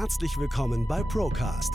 Herzlich willkommen bei Procast.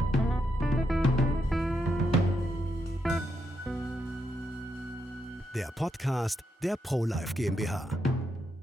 Der Podcast der ProLife GmbH.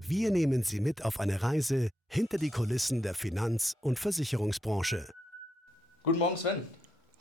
Wir nehmen Sie mit auf eine Reise hinter die Kulissen der Finanz- und Versicherungsbranche. Guten Morgen, Sven.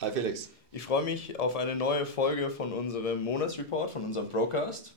Hi Felix. Ich freue mich auf eine neue Folge von unserem Monatsreport, von unserem Procast.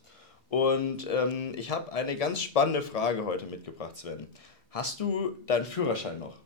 Und ähm, ich habe eine ganz spannende Frage heute mitgebracht, Sven. Hast du deinen Führerschein noch?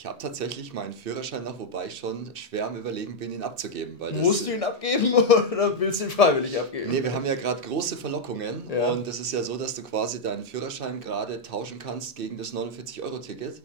Ich habe tatsächlich meinen Führerschein noch, wobei ich schon schwer am Überlegen bin, ihn abzugeben. Weil Musst du ihn abgeben oder willst du ihn freiwillig abgeben? Nee, wir haben ja gerade große Verlockungen Ja. und es ist ja so, dass du quasi deinen Führerschein gerade tauschen kannst gegen das 49-Euro-Ticket.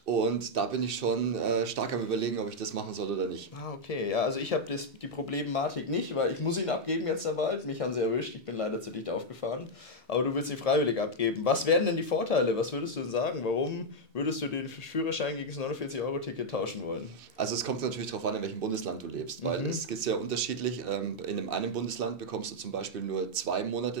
Und da bin ich schon äh, stark am Überlegen, ob ich das machen soll oder nicht. Ah, okay. Ja, also ich habe die Problematik nicht, weil ich muss ihn abgeben jetzt dann bald. Mich haben sie erwischt, ich bin leider zu dicht aufgefahren. Aber du willst ihn freiwillig abgeben. Was wären denn die Vorteile? Was würdest du denn sagen? Warum würdest du den Führerschein gegen das 49-Euro-Ticket tauschen wollen? Also es kommt natürlich darauf an, in welchem Bundesland du lebst, weil Mhm. es ist ja unterschiedlich. Ähm, In einem Bundesland bekommst du zum Beispiel nur zwei Monate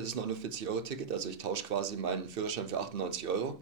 das 49-Euro-Ticket. Also ich tausche quasi meinen Führerschein für 98 Euro.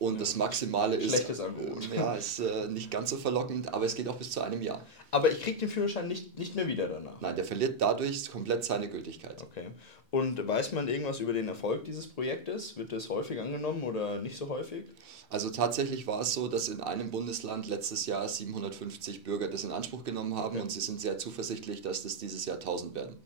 Und das Maximale ist... Schlechtes Angebot. Ja, ist äh, nicht ganz so verlockend, aber es geht auch bis zu einem Jahr. Aber ich krieg den Führerschein nicht, nicht mehr wieder danach. Nein, der verliert dadurch komplett seine Gültigkeit. Okay. Und weiß man irgendwas über den Erfolg dieses Projektes? Wird das häufig angenommen oder nicht so häufig? Also tatsächlich war es so, dass in einem Bundesland letztes Jahr 750 Bürger das in Anspruch genommen haben Ja. und sie sind sehr zuversichtlich, dass das dieses Jahr 1000 werden.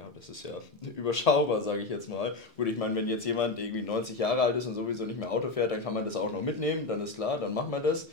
Naja, das ist ja überschaubar, sage ich jetzt mal. Gut, ich meine, wenn jetzt jemand irgendwie 90 Jahre alt ist und sowieso nicht mehr Auto fährt, dann kann man das auch noch mitnehmen, dann ist klar, dann machen wir das.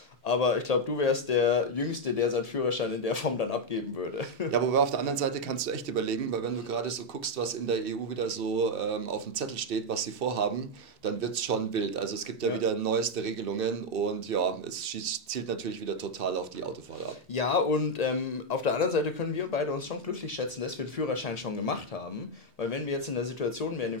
Aber ich glaube, du wärst der Jüngste, der seinen Führerschein in der Form dann abgeben würde. Ja, wobei auf der anderen Seite kannst du echt überlegen, weil wenn du gerade so guckst, was in der EU wieder so ähm, auf dem Zettel steht, was sie vorhaben, dann wird es schon wild. Also es gibt ja, Ja. wieder neueste Regelungen und ja, es zielt natürlich wieder total auf die Autofahrer ab. Ja, und ähm, auf der anderen Seite können wir beide uns schon glücklich schätzen, dass wir den Führerschein schon gemacht haben. Weil wenn wir jetzt in der Situation wären, den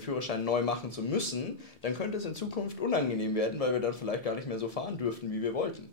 Führerschein neu machen zu müssen, dann könnte es in Zukunft unangenehm werden, weil wir dann vielleicht gar nicht mehr so fahren dürften, wie wir wollten.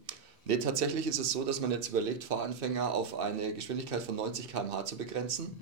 Nee, tatsächlich ist es so, dass man jetzt überlegt, Fahranfänger auf eine Geschwindigkeit von 90 km/h zu begrenzen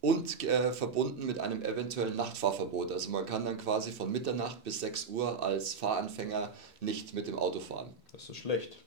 und äh, verbunden mit einem eventuellen Nachtfahrverbot. Also man kann dann quasi von Mitternacht bis 6 Uhr als Fahranfänger nicht mit dem Auto fahren. Das ist schlecht.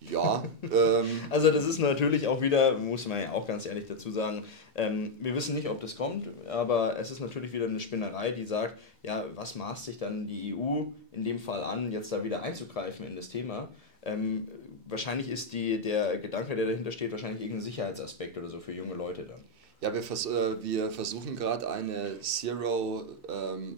Ja, ähm, Also das ist natürlich auch wieder, muss man ja auch ganz ehrlich dazu sagen, ähm, wir wissen nicht, ob das kommt, aber es ist natürlich wieder eine Spinnerei, die sagt, ja, was maßt sich dann die EU in dem Fall an, jetzt da wieder einzugreifen in das Thema? Ähm, wahrscheinlich ist die, der Gedanke, der dahinter steht, wahrscheinlich irgendein Sicherheitsaspekt oder so für junge Leute dann. ja wir, vers äh, wir versuchen gerade eine Zero ähm,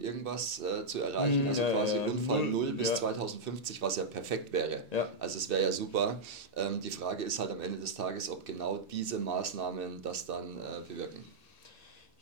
irgendwas äh, zu erreichen, Mhm, also ja, quasi ja, Unfall null, 0 bis ja. 2050, was ja perfekt wäre. Also es wäre ja super. Ähm, die Frage ist halt am Ende des Tages, ob genau diese Maßnahmen das dann äh, bewirken.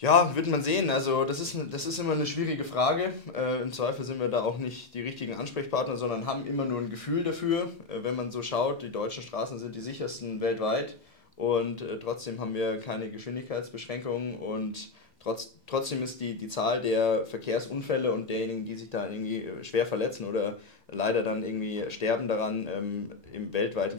Ja, wird man sehen. Also das ist, das ist immer eine schwierige Frage. Äh, Im Zweifel sind wir da auch nicht die richtigen Ansprechpartner, sondern haben immer nur ein Gefühl dafür. Äh, wenn man so schaut, die deutschen Straßen sind die sichersten weltweit und äh, trotzdem haben wir keine Geschwindigkeitsbeschränkungen und trotz, trotzdem ist die, die Zahl der Verkehrsunfälle und derjenigen, die sich da irgendwie äh, schwer verletzen oder leider dann irgendwie sterben daran, ähm, im weltweiten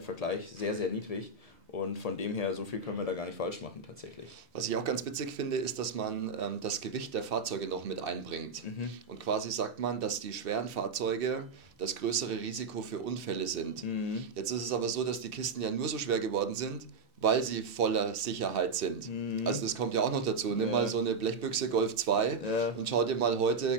Vergleich sehr, sehr niedrig. Und von dem her, so viel können wir da gar nicht falsch machen tatsächlich. Was ich auch ganz witzig finde, ist, dass man ähm, das Gewicht der Fahrzeuge noch mit einbringt. Mhm. Und quasi sagt man, dass die schweren Fahrzeuge das größere Risiko für Unfälle sind. Mhm. Jetzt ist es aber so, dass die Kisten ja nur so schwer geworden sind, weil sie voller Sicherheit sind. Mhm. Also das kommt ja auch noch dazu. Nimm Ja. mal so eine Blechbüchse Golf 2 Ja. und schau dir mal heute,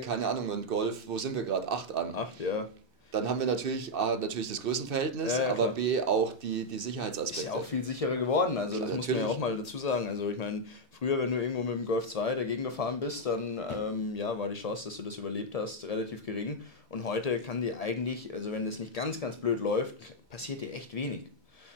keine Ahnung, ein Golf, wo sind wir gerade, 8 an. Acht, ja. Dann haben wir natürlich A, natürlich das Größenverhältnis, Ja, ja, aber. B auch die, die Ist Sicherheitsaspekte. ja auch viel sicherer geworden. Also Klar, das muss man ja natürlich. auch mal dazu sagen. Also ich meine, früher, wenn du irgendwo mit dem Golf 2 dagegen gefahren bist, dann ähm, ja, war die Chance, dass du das überlebt hast, relativ gering. Und heute kann dir eigentlich, also wenn das nicht ganz, ganz blöd läuft, passiert dir echt wenig.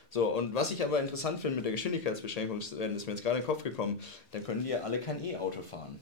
So, und was ich aber interessant finde mit der Geschwindigkeitsbeschränkung, ist mir jetzt gerade in den Kopf gekommen, dann können die ja alle kein E-Auto fahren.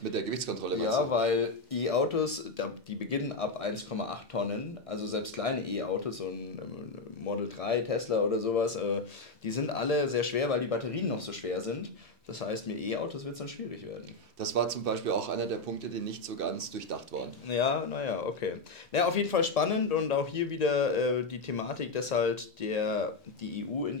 Mit der Gewichtskontrolle meinst Ja, du? weil E-Autos, die beginnen ab 1,8 Tonnen, also selbst kleine E-Autos, so ein ähm, Model 3, Tesla oder sowas, äh, die sind alle sehr schwer, weil die Batterien noch so schwer sind. Das heißt, mit E-Autos wird es dann schwierig werden. Das war zum Beispiel auch einer der Punkte, die nicht so ganz durchdacht waren. Ja, naja, okay. Naja, auf jeden Fall spannend und auch hier wieder äh, die Thematik, dass halt der, die EU in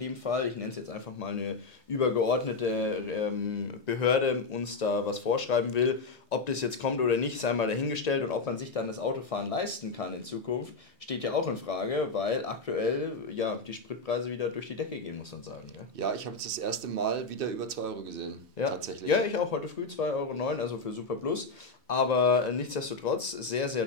dem Fall, ich nenne es jetzt einfach mal eine übergeordnete ähm, Behörde, uns da was vorschreiben will. Ob das jetzt kommt oder nicht, sei mal dahingestellt und ob man sich dann das Autofahren leisten kann in Zukunft, steht ja auch in Frage, weil aktuell ja die Spritpreise wieder durch die Decke gehen, muss man sagen. Ja, ja ich habe jetzt das erste Mal wieder über 2 Euro gesehen. Ja. Tatsächlich. Ja, ich auch heute früh 2,09 Euro, also für Super Plus. Aber nichtsdestotrotz sehr, sehr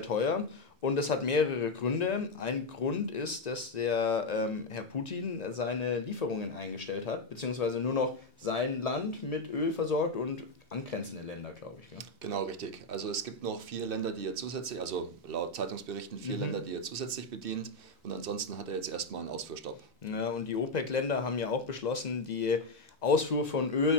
teuer. Und das hat mehrere Gründe. Ein Grund ist, dass der ähm, Herr Putin seine Lieferungen eingestellt hat, beziehungsweise nur noch sein Land mit Öl versorgt und angrenzende Länder, glaube ich. Ja. Genau, richtig. Also es gibt noch vier Länder, die er zusätzlich, also laut Zeitungsberichten vier mhm. Länder, die er zusätzlich bedient. Und ansonsten hat er jetzt erstmal einen Ausfuhrstopp. Ja, und die OPEC-Länder haben ja auch beschlossen, die Ausfuhr von Öl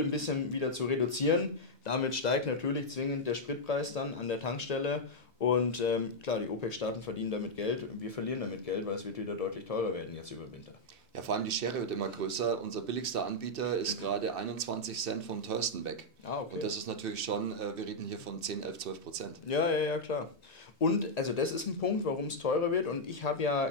ein bisschen wieder zu reduzieren. Damit steigt natürlich zwingend der Spritpreis dann an der Tankstelle und ähm, klar, die OPEC-Staaten verdienen damit Geld, wir verlieren damit Geld, weil es wird wieder deutlich teurer werden jetzt über Winter. Ja, vor allem die Schere wird immer größer. Unser billigster Anbieter ist gerade 21 Cent vom teuersten weg. Ah, okay. Und das ist natürlich schon, äh, wir reden hier von 10, 11, 12 Prozent. Ja, ja, ja, klar. Und also das ist ein Punkt, warum es teurer wird. Und ich habe ja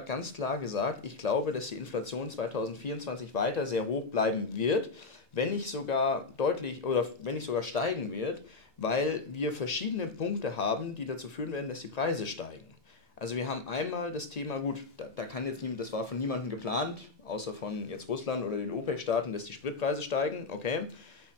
ganz klar gesagt, ich glaube, dass die Inflation 2024 weiter sehr hoch bleiben wird, wenn nicht sogar deutlich oder wenn nicht sogar steigen wird weil wir verschiedene Punkte haben, die dazu führen werden, dass die Preise steigen. Also wir haben einmal das Thema, gut, da, da kann jetzt niemand, das war von niemandem geplant, außer von jetzt Russland oder den OPEC-Staaten, dass die Spritpreise steigen, okay,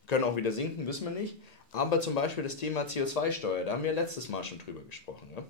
können auch wieder sinken, wissen wir nicht. Aber zum Beispiel das Thema CO2-Steuer, da haben wir letztes Mal schon drüber gesprochen. Ja?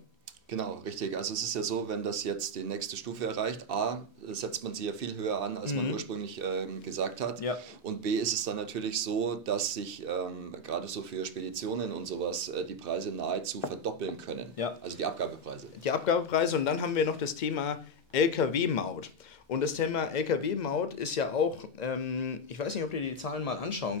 Genau, richtig. Also es ist ja so, wenn das jetzt die nächste Stufe erreicht, A, setzt man sie ja viel höher an, als mhm. man ursprünglich ähm, gesagt hat. Ja. Und B ist es dann natürlich so, dass sich ähm, gerade so für Speditionen und sowas äh, die Preise nahezu verdoppeln können. Ja. Also die Abgabepreise. Die Abgabepreise und dann haben wir noch das Thema Lkw-Maut. Und das Thema Lkw-Maut ist ja auch, ähm, ich weiß nicht, ob du dir die Zahlen mal anschauen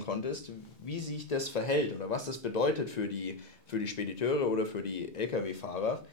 konntest, wie sich das verhält oder was das bedeutet für die, für die Spediteure oder für die Lkw-Fahrer.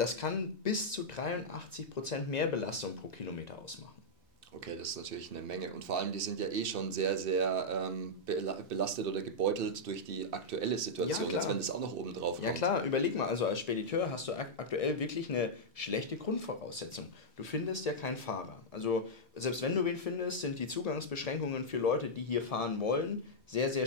Das kann bis zu 83% mehr Belastung pro Kilometer ausmachen. Okay, das ist natürlich eine Menge. Und vor allem, die sind ja eh schon sehr, sehr ähm, belastet oder gebeutelt durch die aktuelle Situation, ja, als wenn das auch noch oben drauf kommt. Ja klar, überleg mal, also als Spediteur hast du aktuell wirklich eine schlechte Grundvoraussetzung. Du findest ja keinen Fahrer. Also selbst wenn du wen findest, sind die Zugangsbeschränkungen für Leute, die hier fahren wollen, sehr, sehr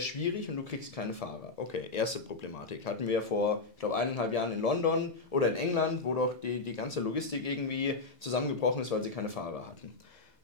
schwierig und du kriegst keine Fahrer. Okay, erste Problematik. Hatten wir vor, ich glaube, eineinhalb Jahren in London oder in England, wo doch die, die ganze Logistik irgendwie zusammengebrochen ist, weil sie keine Fahrer hatten.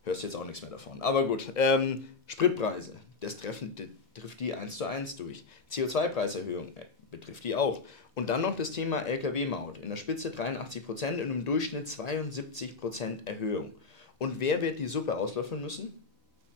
Hörst jetzt auch nichts mehr davon. Aber gut, ähm, Spritpreise, das treffen, trifft die 1 zu 1 durch. CO2-Preiserhöhung äh, betrifft die auch. Und dann noch das Thema Lkw-Maut. In der Spitze 83%, in einem Durchschnitt 72% Erhöhung. Und wer wird die Suppe auslöffeln müssen?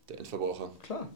Der Endverbraucher. Klar.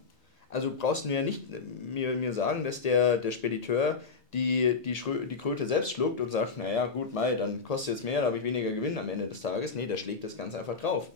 Also brauchst du mir nicht mir, mir sagen, dass der, der Spediteur die, die, die Kröte selbst schluckt und sagt, naja gut, Mai, dann kostet es mehr, da habe ich weniger Gewinn am Ende des Tages. Nee, der schlägt das ganz einfach drauf.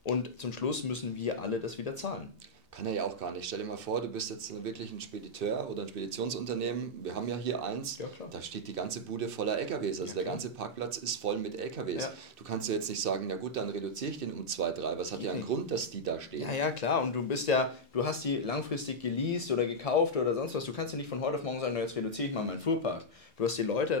Und zum Schluss müssen wir alle das wieder zahlen. Kann er ja auch gar nicht. Stell dir mal vor, du bist jetzt wirklich ein Spediteur oder ein Speditionsunternehmen. Wir haben ja hier eins, ja, da steht die ganze Bude voller LKWs. Also ja, der ganze Parkplatz ist voll mit LKWs. Ja. Du kannst ja jetzt nicht sagen, na gut, dann reduziere ich den um zwei, drei. Was hat ja einen Grund, dass die da stehen? Ja, ja, klar. Und du bist ja, du hast die langfristig geleast oder gekauft oder sonst was. Du kannst ja nicht von heute auf morgen sagen, na, jetzt reduziere ich mal meinen Fuhrpark. Du hast die Leute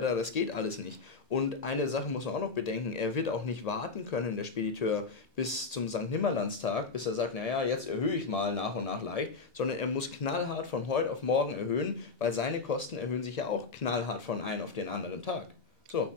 da, das geht alles nicht. Und eine Sache muss man auch noch bedenken, er wird auch nicht warten können, der Spediteur, bis zum St. Nimmerlandstag, bis er sagt, naja, jetzt erhöhe ich mal nach und nach leicht, sondern er muss knallhart von heute auf morgen erhöhen, weil seine Kosten erhöhen sich ja auch knallhart von einem auf den anderen Tag. So.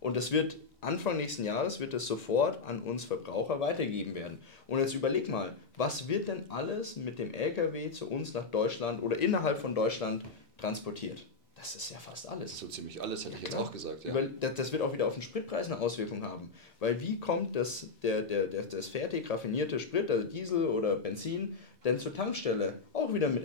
Und das wird Anfang nächsten Jahres wird es sofort an uns Verbraucher weitergeben werden. Und jetzt überleg mal, was wird denn alles mit dem LKW zu uns nach Deutschland oder innerhalb von Deutschland transportiert? Das ist ja fast alles. So ziemlich alles, hätte ja, ich jetzt auch gesagt. Ja. Weil das wird auch wieder auf den Spritpreis eine Auswirkung haben. Weil wie kommt das, der, der, der, das fertig raffinierte Sprit, also Diesel oder Benzin, denn zur Tankstelle? Auch wieder mit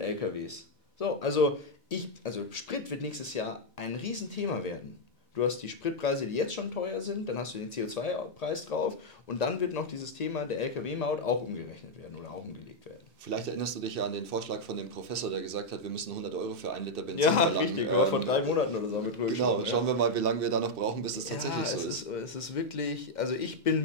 LKWs. So, also ich, also Sprit wird nächstes Jahr ein Riesenthema werden. Du hast die Spritpreise, die jetzt schon teuer sind, dann hast du den CO2-Preis drauf und dann wird noch dieses Thema der Lkw-Maut auch umgerechnet werden oder auch umgelegt werden. Vielleicht erinnerst du dich ja an den Vorschlag von dem Professor, der gesagt hat, wir müssen 100 Euro für einen Liter Benzin ja, verlangen. richtig, ähm, vor drei Monaten oder so mit drüber Genau, schauen ja. wir mal, wie lange wir da noch brauchen, bis das tatsächlich ja, so ist. ist. Es ist wirklich, also ich bin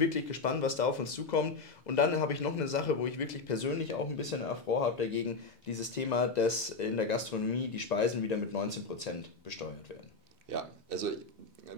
wirklich gespannt, was da auf uns zukommt. Und dann habe ich noch eine Sache, wo ich wirklich persönlich auch ein bisschen Erfror habe dagegen, dieses Thema, dass in der Gastronomie die Speisen wieder mit 19% besteuert werden. Ja, also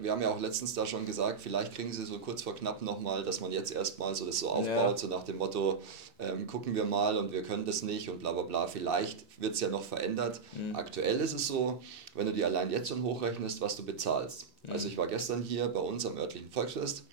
wir haben ja auch letztens da schon gesagt, vielleicht kriegen sie so kurz vor knapp nochmal, dass man jetzt erstmal so das so aufbaut, ja. so nach dem Motto, ähm, gucken wir mal und wir können das nicht und bla bla bla. Vielleicht wird es ja noch verändert. Mhm. Aktuell ist es so, wenn du dir allein jetzt schon hochrechnest, was du bezahlst. Mhm. Also ich war gestern hier bei uns am örtlichen Volksfest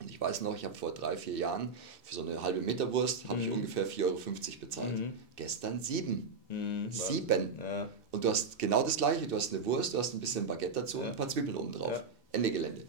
und ich weiß noch, ich habe vor drei, vier Jahren für so eine halbe Meter Wurst habe mhm. ich ungefähr 4,50 Euro bezahlt. Mhm. Gestern sieben. Mhm, sieben. Ja. Und du hast genau das gleiche. Du hast eine Wurst, du hast ein bisschen Baguette dazu ja. und ein paar Zwiebeln oben drauf. Ja. Ende Gelände.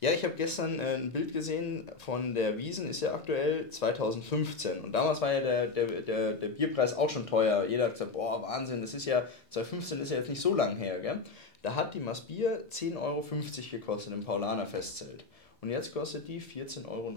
Ja, ich habe gestern äh, ein Bild gesehen von der Wiesen, ist ja aktuell 2015. Und damals war ja der, der, der, der Bierpreis auch schon teuer. Jeder hat gesagt, boah, Wahnsinn, das ist ja, 2015 ist ja jetzt nicht so lang her. Gell? Da hat die Maßbier 10,50 Euro gekostet im Paulaner Festzelt. Und jetzt kostet die 14,90 Euro.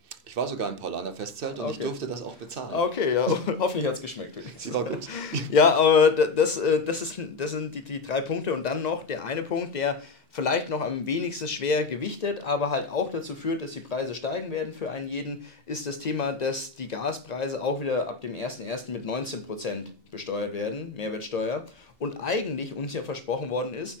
Ich war sogar im Paulaner Festzelt und okay. ich durfte das auch bezahlen. Okay, ja, hoffentlich hat es geschmeckt. Sie war gut. ja, aber das, äh, das, ist, das sind die, die drei Punkte und dann noch der eine Punkt, der vielleicht noch am wenigsten schwer gewichtet, aber halt auch dazu führt, dass die Preise steigen werden für einen jeden, ist das Thema, dass die Gaspreise auch wieder ab dem 1.1. mit 19% besteuert werden, Mehrwertsteuer. Und eigentlich uns ja versprochen worden ist,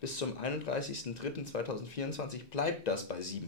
bis zum 31.03.2024 bleibt das bei 7%.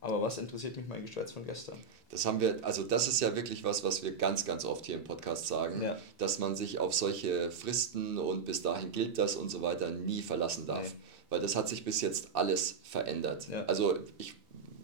Aber was interessiert mich mein Geschwätz von gestern? Das haben wir, also das ist ja wirklich was, was wir ganz, ganz oft hier im Podcast sagen, ja. dass man sich auf solche Fristen und bis dahin gilt das und so weiter nie verlassen darf. Nee. Weil das hat sich bis jetzt alles verändert. Ja. Also ich,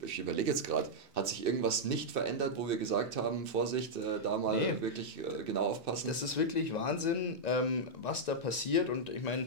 ich überlege jetzt gerade, hat sich irgendwas nicht verändert, wo wir gesagt haben, Vorsicht, äh, da mal nee. wirklich äh, genau aufpassen? Das ist wirklich Wahnsinn, ähm, was da passiert und ich meine,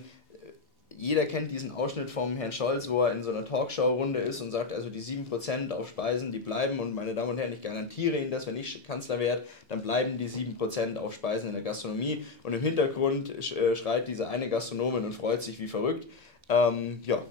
jeder kennt diesen Ausschnitt vom Herrn Scholz, wo er in so einer Talkshow-Runde ist und sagt, also die 7% auf Speisen, die bleiben. Und meine Damen und Herren, ich garantiere Ihnen, dass wenn ich Kanzler werde, dann bleiben die 7% auf Speisen in der Gastronomie. Und im Hintergrund äh, schreit diese eine Gastronomin und freut sich wie verrückt. Ähm, ja,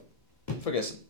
vergessen.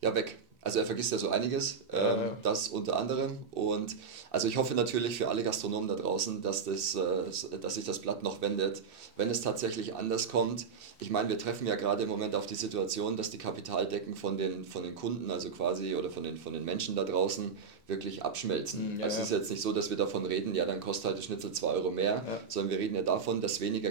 Ja, weg. Also er vergisst ja so einiges, ähm, ja, ja. das unter anderem. Und also ich hoffe natürlich für alle Gastronomen da draußen, dass, das, äh, dass sich das Blatt noch wendet, wenn es tatsächlich anders kommt. Ich meine, wir treffen ja gerade im Moment auf die Situation, dass die Kapitaldecken von den, von den Kunden, also quasi, oder von den, von den Menschen da draußen, wirklich abschmelzen. Mhm, ja, also es ist jetzt nicht so, dass wir davon reden, ja, dann kostet halt der Schnitzel 2 Euro mehr, sondern wir reden ja davon, dass weniger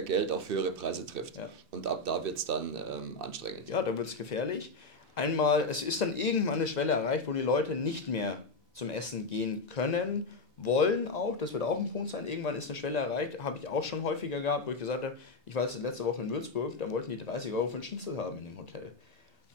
Geld auf höhere Preise trifft. Und ab da wird es dann ähm, anstrengend. Ja, da wird es gefährlich einmal, es ist dann irgendwann eine Schwelle erreicht, wo die Leute nicht mehr zum Essen gehen können, wollen auch, das wird auch ein Punkt sein, irgendwann ist eine Schwelle erreicht, habe ich auch schon häufiger gehabt, wo ich gesagt habe, ich war jetzt letzte Woche in Würzburg, da wollten die 30 Euro für einen Schnitzel haben in dem Hotel.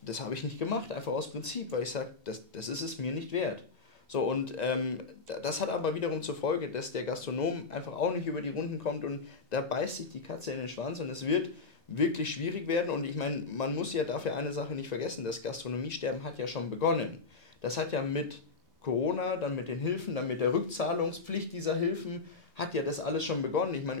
Das habe ich nicht gemacht, einfach aus Prinzip, weil ich sage, das, das ist es mir nicht wert. So, und ähm, das hat aber wiederum zur Folge, dass der Gastronom einfach auch nicht über die Runden kommt und da beißt sich die Katze in den Schwanz und es wird wirklich schwierig werden. Und ich meine, man muss ja dafür eine Sache nicht vergessen, das Gastronomiesterben hat ja schon begonnen. Das hat ja mit Corona, dann mit den Hilfen, dann mit der Rückzahlungspflicht dieser Hilfen, hat ja das alles schon begonnen. Ich meine,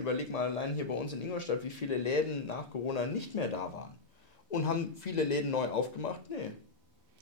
überleg mal allein hier bei uns in Ingolstadt, wie viele Läden nach Corona nicht mehr da waren. Und haben viele Läden neu aufgemacht? Nee,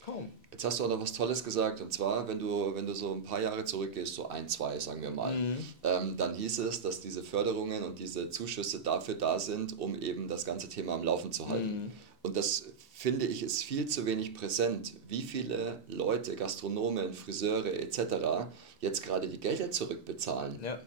kaum. Jetzt hast du auch noch was Tolles gesagt, und zwar, wenn du, wenn du so ein paar Jahre zurückgehst, so ein, zwei, sagen wir mal, mhm. ähm, dann hieß es, dass diese Förderungen und diese Zuschüsse dafür da sind, um eben das ganze Thema am Laufen zu halten. Mhm. Und das finde ich ist viel zu wenig präsent, wie viele Leute, Gastronomen, Friseure etc. jetzt gerade die Gelder zurückbezahlen. Ja.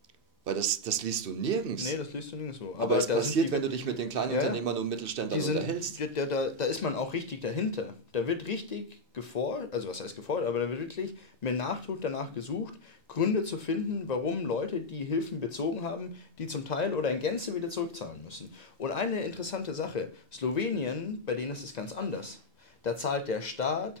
Weil das, das liest du nirgends. Nee, das liest du nirgendwo. Aber, Aber es passiert, die, wenn du dich mit den kleinen ja, Unternehmern und Mittelständlern sind, unterhältst. Da, da, da ist man auch richtig dahinter. Da wird richtig gefordert, also was heißt gefordert, aber da wird wirklich mit Nachdruck danach gesucht, Gründe zu finden, warum Leute, die Hilfen bezogen haben, die zum Teil oder in Gänze wieder zurückzahlen müssen. Und eine interessante Sache, Slowenien, bei denen ist es ganz anders. Da zahlt der Staat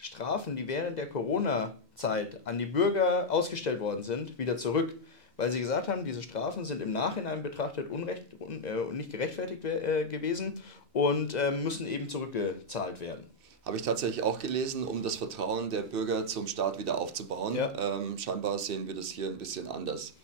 Strafen, die während der Corona-Zeit an die Bürger ausgestellt worden sind, wieder zurück weil sie gesagt haben, diese Strafen sind im Nachhinein betrachtet unrecht, un, äh, nicht gerechtfertigt äh, gewesen und äh, müssen eben zurückgezahlt werden. Habe ich tatsächlich auch gelesen, um das Vertrauen der Bürger zum Staat wieder aufzubauen. Ja. Ähm, scheinbar sehen wir das hier ein bisschen anders.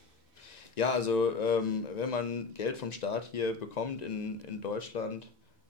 Ja, also ähm, wenn man Geld vom Staat hier bekommt in, in Deutschland,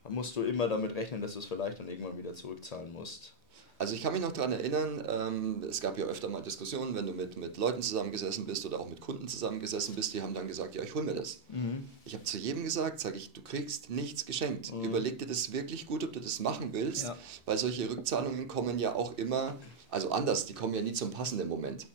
musst du immer damit rechnen, dass du es vielleicht dann irgendwann wieder zurückzahlen musst. Also ich kann mich noch daran erinnern, ähm, es gab ja öfter mal Diskussionen, wenn du mit, mit Leuten zusammengesessen bist oder auch mit Kunden zusammengesessen bist, die haben dann gesagt, ja, ich hol mir das. Mhm. Ich habe zu jedem gesagt, sage ich, du kriegst nichts geschenkt. Mhm. Überleg dir das wirklich gut, ob du das machen willst, ja. weil solche Rückzahlungen kommen ja auch immer, also anders, die kommen ja nie zum passenden Moment.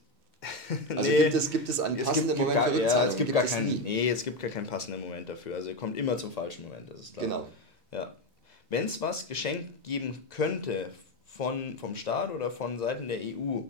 Also nee, gibt, es, gibt es einen passenden gibt, Moment gar, für Rückzahlung? Ja, es gibt, gibt gar es kein, nie. Nee, es gibt gar keinen passenden Moment dafür. Also kommt immer zum falschen Moment, das ist klar. Genau. Ja. Wenn es was geschenkt geben könnte von, vom Staat oder von Seiten der EU,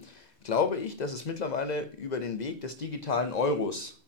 glaube ich, dass es mittlerweile über den Weg des digitalen Euros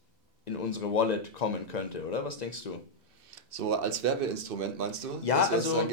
in unsere Wallet kommen könnte, oder? Was denkst du? So als Werbeinstrument meinst du? Ja, also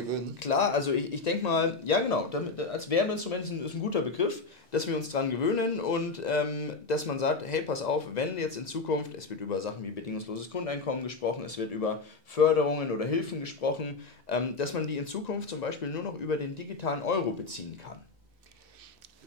klar, also ich, ich denke mal, ja genau, damit, als Werbeinstrument ist ein, ist ein guter Begriff dass wir uns daran gewöhnen und ähm, dass man sagt, hey, pass auf, wenn jetzt in Zukunft, es wird über Sachen wie bedingungsloses Grundeinkommen gesprochen, es wird über Förderungen oder Hilfen gesprochen, ähm, dass man die in Zukunft zum Beispiel nur noch über den digitalen Euro beziehen kann.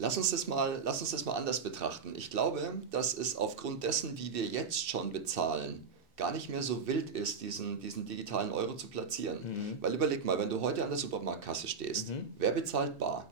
Lass uns, das mal, lass uns das mal anders betrachten. Ich glaube, dass es aufgrund dessen, wie wir jetzt schon bezahlen, gar nicht mehr so wild ist, diesen, diesen digitalen Euro zu platzieren. Mhm. Weil überleg mal, wenn du heute an der Supermarktkasse stehst, mhm. wer bezahlt bar?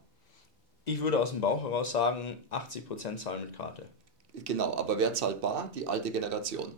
Ich würde aus dem Bauch heraus sagen, 80% zahlen mit Karte. Genau, aber wer zahlt bar? Die alte Generation.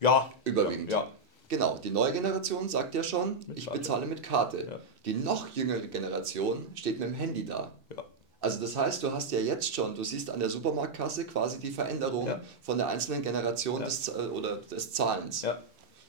Ja. Überwiegend. Ja. Genau, die neue Generation sagt ja schon, mit ich Karte. bezahle mit Karte. Ja. Die noch jüngere Generation steht mit dem Handy da. Ja. Also das heißt, du hast ja jetzt schon, du siehst an der Supermarktkasse quasi die Veränderung ja. von der einzelnen Generation des, äh, oder des Zahlens. Ja.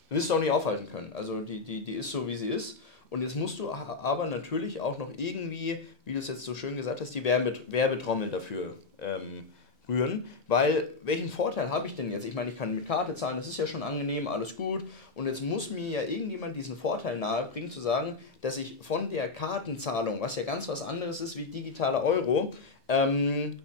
Du wirst du auch nicht aufhalten können. Also die, die, die ist so, wie sie ist. Und jetzt musst du aber natürlich auch noch irgendwie, wie du es jetzt so schön gesagt hast, die Werbet Werbetrommel dafür ähm, rühren. Weil welchen Vorteil habe ich denn jetzt? Ich meine, ich kann mit Karte zahlen, das ist ja schon angenehm, alles gut. Und jetzt muss mir ja irgendjemand diesen Vorteil nahebringen, zu sagen, dass ich von der Kartenzahlung, was ja ganz was anderes ist wie digitaler Euro, ähm,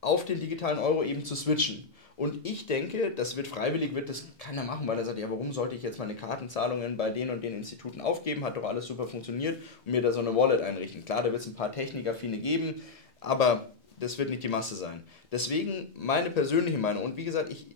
auf den digitalen Euro eben zu switchen. Und ich denke, das wird freiwillig, wird das keiner machen, weil er sagt, ja, warum sollte ich jetzt meine Kartenzahlungen bei den und den Instituten aufgeben? Hat doch alles super funktioniert und mir da so eine Wallet einrichten. Klar, da wird es ein paar Technikaffine geben, aber das wird nicht die Masse sein. Deswegen meine persönliche Meinung. Und wie gesagt, ich,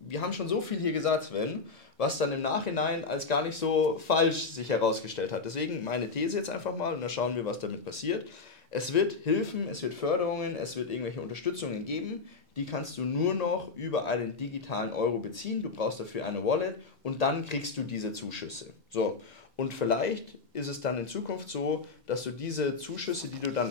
wir haben schon so viel hier gesagt, Sven, was dann im Nachhinein als gar nicht so falsch sich herausgestellt hat. Deswegen meine These jetzt einfach mal und dann schauen wir, was damit passiert. Es wird Hilfen, es wird Förderungen, es wird irgendwelche Unterstützungen geben, die kannst du nur noch über einen digitalen Euro beziehen. Du brauchst dafür eine Wallet und dann kriegst du diese Zuschüsse. So. Und vielleicht ist es dann in Zukunft so, dass du diese Zuschüsse, die du dann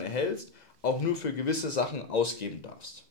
erhältst, auch nur für gewisse Sachen ausgeben darfst.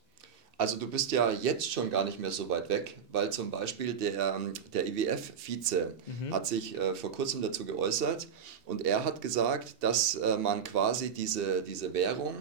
Also du bist ja jetzt schon gar nicht mehr so weit weg, weil zum Beispiel der, der IWF-Vize mhm. hat sich äh, vor kurzem dazu geäußert und er hat gesagt, dass äh, man quasi diese, diese Währung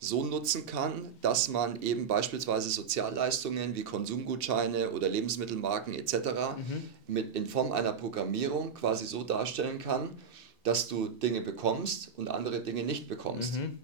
so nutzen kann, dass man eben beispielsweise Sozialleistungen wie Konsumgutscheine oder Lebensmittelmarken etc. Mhm. Mit, in Form einer Programmierung quasi so darstellen kann, dass du Dinge bekommst und andere Dinge nicht bekommst. Mhm.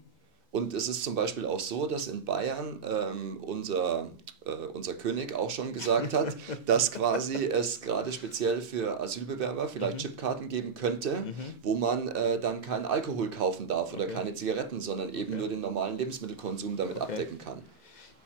Und es ist zum Beispiel auch so, dass in Bayern ähm, unser, äh, unser König auch schon gesagt hat, dass quasi es gerade speziell für Asylbewerber vielleicht mhm. Chipkarten geben könnte, mhm. wo man äh, dann keinen Alkohol kaufen darf oder okay. keine Zigaretten, sondern eben okay. nur den normalen Lebensmittelkonsum damit okay. abdecken kann.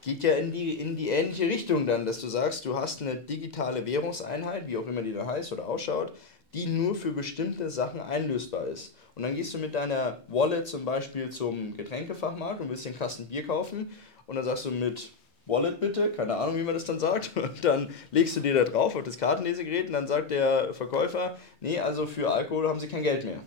Geht ja in die, in die ähnliche Richtung dann, dass du sagst, du hast eine digitale Währungseinheit, wie auch immer die da heißt oder ausschaut, die nur für bestimmte Sachen einlösbar ist. Und dann gehst du mit deiner Wallet zum Beispiel zum Getränkefachmarkt und willst den Kasten Bier kaufen und dann sagst du mit Wallet bitte, keine Ahnung, wie man das dann sagt. Und dann legst du dir da drauf auf das Kartenlesegerät und dann sagt der Verkäufer, nee, also für Alkohol haben sie kein Geld mehr.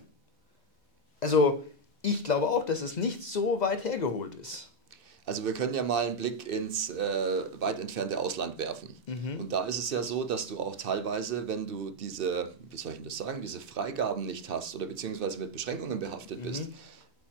Also ich glaube auch, dass es nicht so weit hergeholt ist. Also wir können ja mal einen Blick ins äh, weit entfernte Ausland werfen. Mhm. Und da ist es ja so, dass du auch teilweise, wenn du diese, wie soll ich das sagen, diese Freigaben nicht hast oder beziehungsweise mit Beschränkungen behaftet mhm. bist,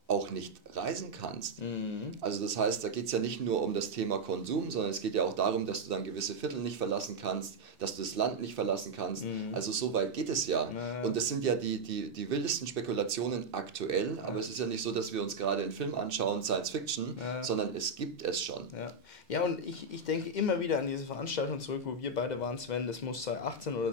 auch nicht reisen kannst. Mhm. Also das heißt, da geht es ja nicht nur um das Thema Konsum, sondern es geht ja auch darum, dass du dann gewisse Viertel nicht verlassen kannst, dass du das Land nicht verlassen kannst. Mhm. Also so weit geht es ja. ja. Und das sind ja die, die, die wildesten Spekulationen aktuell, ja. aber es ist ja nicht so, dass wir uns gerade einen Film anschauen, Science Fiction, ja. sondern es gibt es schon. Ja, ja und ich, ich denke immer wieder an diese Veranstaltung zurück, wo wir beide waren, Sven, das muss 2018 oder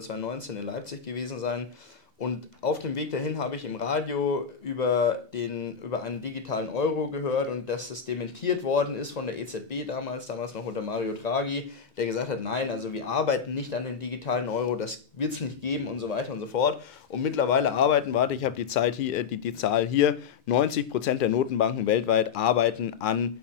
2019 in Leipzig gewesen sein Und auf dem Weg dahin habe ich im Radio über, den, über einen digitalen Euro gehört und dass es dementiert worden ist von der EZB damals, damals noch unter Mario Draghi, der gesagt hat, nein, also wir arbeiten nicht an den digitalen Euro, das wird es nicht geben und so weiter und so fort. Und mittlerweile arbeiten, warte, ich habe die, Zeit hier, äh, die, die Zahl hier, 90% der Notenbanken weltweit arbeiten an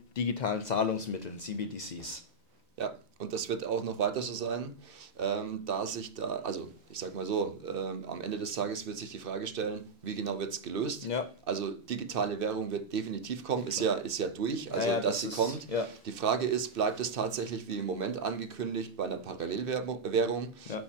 digitalen Zahlungsmitteln, CBDCs. Ja, und das wird auch noch weiter so sein ähm, da sich da, also ich sag mal so, ähm, am Ende des Tages wird sich die Frage stellen, wie genau wird es gelöst? Ja. Also digitale Währung wird definitiv kommen, ist ja, ist ja durch, also ja, ja, dass das sie ist, kommt. Die Frage ist, bleibt es tatsächlich wie im Moment angekündigt bei einer Parallelwährung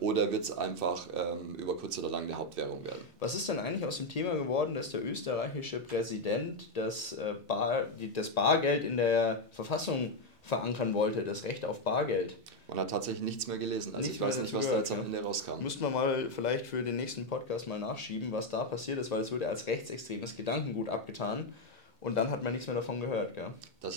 oder wird es einfach ähm, über kurz oder lang eine Hauptwährung werden? Was ist denn eigentlich aus dem Thema geworden, dass der österreichische Präsident das, äh, Bar, die, das Bargeld in der Verfassung verankern wollte, das Recht auf Bargeld? Man hat tatsächlich nichts mehr gelesen. Also nichts ich weiß nicht, was da jetzt am Ende rauskam. Müssten wir mal vielleicht für den nächsten Podcast mal nachschieben, was da passiert ist, weil es wurde als rechtsextremes Gedankengut abgetan. Und dann hat man nichts mehr davon gehört, gell? Das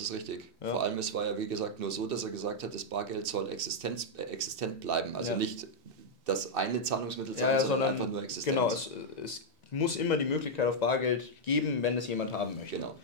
ist richtig. Ja. Vor allem, es war ja wie gesagt nur so, dass er gesagt hat, das Bargeld soll existenz, äh, existent bleiben. Also ja. nicht das eine Zahlungsmittel sein, ja, sondern, sondern, einfach nur existent. Genau, es, es muss immer die Möglichkeit auf Bargeld geben, wenn es jemand haben möchte. Genau.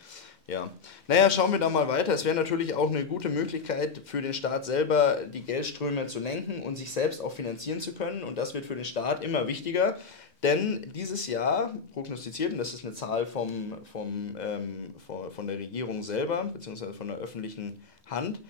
Ja. Naja, schauen wir da mal weiter. Es wäre natürlich auch eine gute Möglichkeit für den Staat selber, die Geldströme zu lenken und sich selbst auch finanzieren zu können. Und das wird für den Staat immer wichtiger. Denn dieses Jahr prognostiziert, und das ist eine Zahl vom, vom, ähm, von der Regierung selber, beziehungsweise von der öffentlichen Hand,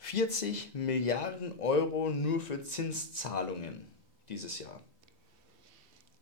40 Milliarden Euro nur für Zinszahlungen dieses Jahr.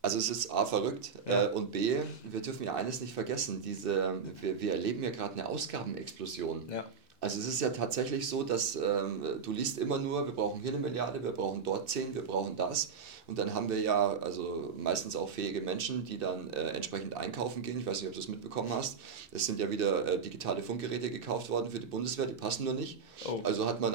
Also es ist A verrückt ja. äh, und B, wir dürfen ja eines nicht vergessen, diese, wir, wir erleben ja gerade eine Ausgabenexplosion. Ja. Also es ist ja tatsächlich so, dass ähm, du liest immer nur, wir brauchen hier eine Milliarde, wir brauchen dort zehn, wir brauchen das. Und dann haben wir ja also meistens auch fähige Menschen, die dann äh, entsprechend einkaufen gehen. Ich weiß nicht, ob du es mitbekommen hast. Es sind ja wieder äh, digitale Funkgeräte gekauft worden für die Bundeswehr, die passen nur nicht. Oh. Also hat man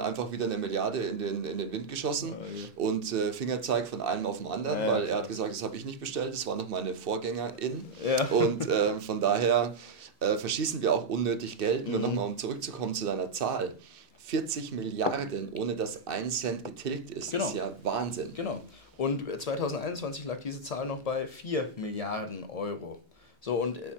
einfach wieder eine Milliarde in den, in den Wind geschossen oh, ja. und äh, Fingerzeig von einem auf den anderen, ja, weil er hat gesagt, das habe ich nicht bestellt, das war noch meine Vorgängerin. Ja. Und äh, von daher äh, verschießen wir auch unnötig Geld. Nur mhm. nochmal, um zurückzukommen zu deiner Zahl. 40 Milliarden, ohne dass ein Cent getilgt ist, genau. ist ja Wahnsinn. Genau. Und 2021 lag diese Zahl noch bei 4 Milliarden Euro. So, und äh,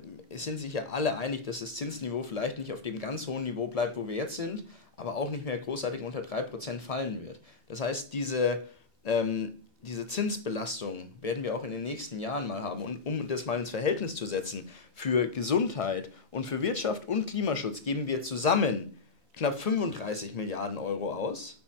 es sind sich ja alle einig, dass das Zinsniveau vielleicht nicht auf dem ganz hohen Niveau bleibt, wo wir jetzt sind, aber auch nicht mehr großartig unter 3% fallen wird. Das heißt, diese, ähm, diese Zinsbelastung werden wir auch in den nächsten Jahren mal haben. Und um das mal ins Verhältnis zu setzen, für Gesundheit und für Wirtschaft und Klimaschutz geben wir zusammen knapp 35 Milliarden Euro aus.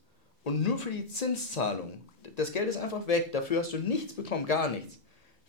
Und nur für die Zinszahlung das Geld ist einfach weg. Dafür hast du nichts bekommen, gar nichts.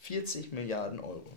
40 Milliarden Euro.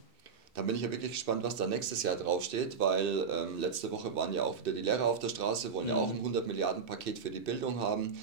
Da bin ich ja wirklich gespannt, was da nächstes Jahr draufsteht, weil ähm, letzte Woche waren ja auch wieder die Lehrer auf der Straße, wollen mhm. ja auch ein 100 Milliarden Paket für die Bildung haben.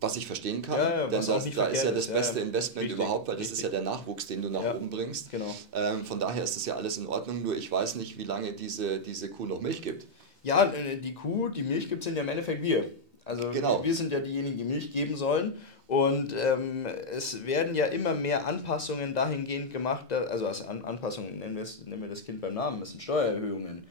Was ich verstehen kann, ja, ja, denn das, da ist ja das beste ja, Investment richtig, überhaupt, weil richtig. das ist ja der Nachwuchs, den du nach oben bringst. Genau. Ähm, von daher ist das ja alles in Ordnung, nur ich weiß nicht, wie lange diese, diese Kuh noch Milch gibt. Ja, äh, die Kuh, die Milch gibt, sind ja im Endeffekt wir. Also genau. wir sind ja diejenigen, die Milch geben sollen. Und ähm, es werden ja immer mehr Anpassungen dahingehend gemacht, also als An Anpassungen, nennen nennen wir das Kind beim Namen, das sind Steuererhöhungen,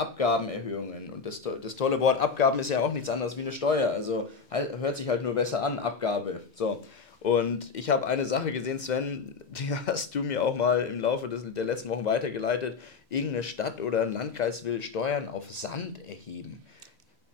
Abgabenerhöhungen. Und das, das tolle Wort Abgaben ist ja auch nichts anderes wie eine Steuer. Also halt, hört sich halt nur besser an, Abgabe. So. Und ich habe eine Sache gesehen, Sven, die hast du mir auch mal im Laufe des, der letzten Wochen weitergeleitet. Irgendeine Stadt oder ein Landkreis will Steuern auf Sand erheben.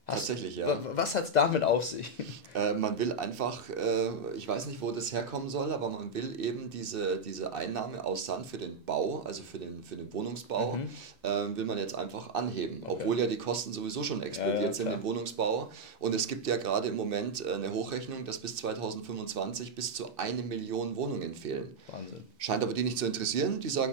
Tatsächlich, ja. Was hat es damit auf sich? Äh, man will einfach, äh, ich weiß nicht, wo das herkommen soll, aber man will eben diese, diese Einnahme aus Sand für den Bau, also für den, für den Wohnungsbau, mhm. äh, will man jetzt einfach anheben. Okay. Obwohl ja die Kosten sowieso schon explodiert ja, ja, sind im Wohnungsbau. Und es gibt ja gerade im Moment äh, eine Hochrechnung, dass bis 2025 bis zu eine Million Wohnungen fehlen. Wahnsinn. Scheint aber die nicht zu interessieren. Die sagen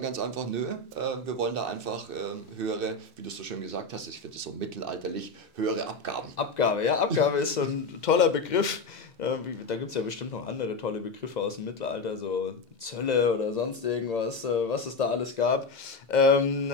ganz einfach, nö, äh, wir wollen da einfach äh, höhere, wie du es so schön gesagt hast, ich finde es so mittelalterlich, höhere Abgaben Abgaben. Abgabe, ja, Abgabe ist so ein toller Begriff. Da gibt es ja bestimmt noch andere tolle Begriffe aus dem Mittelalter, so Zölle oder sonst irgendwas, äh, was es da alles gab. Ähm,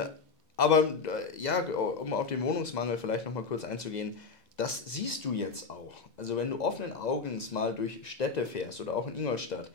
aber äh, ja, um auf den Wohnungsmangel vielleicht nochmal kurz einzugehen, das siehst du jetzt auch. Also wenn du offenen Augens mal durch Städte fährst oder auch in Ingolstadt,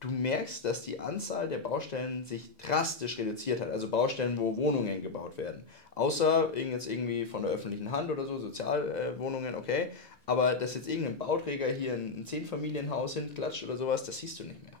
du merkst, dass die Anzahl der Baustellen sich drastisch reduziert hat. Also Baustellen, wo Wohnungen gebaut werden. Außer jetzt irgendwie von der öffentlichen Hand oder so, Sozialwohnungen, okay. Aber dass jetzt irgendein Bauträger hier ein Zehnfamilienhaus hinklatscht oder sowas, das siehst du nicht mehr.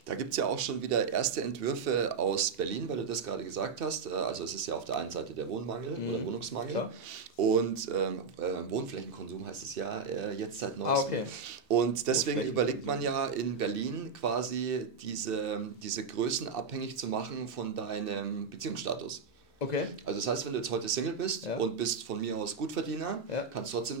Da gibt es ja auch schon wieder erste Entwürfe aus Berlin, weil du das gerade gesagt hast. Äh, also es ist ja auf der einen Seite der Wohnmangel mhm. oder Wohnungsmangel Klar. und ähm, äh, Wohnflächenkonsum heißt es ja äh, jetzt seit neuestem. Ah, okay. Und deswegen überlegt man ja in Berlin quasi diese, diese Größen abhängig zu machen von deinem Beziehungsstatus. Okay. Also das heißt, wenn du jetzt heute Single bist ja. und bist von mir aus Gutverdiener, ja. kann es trotzdem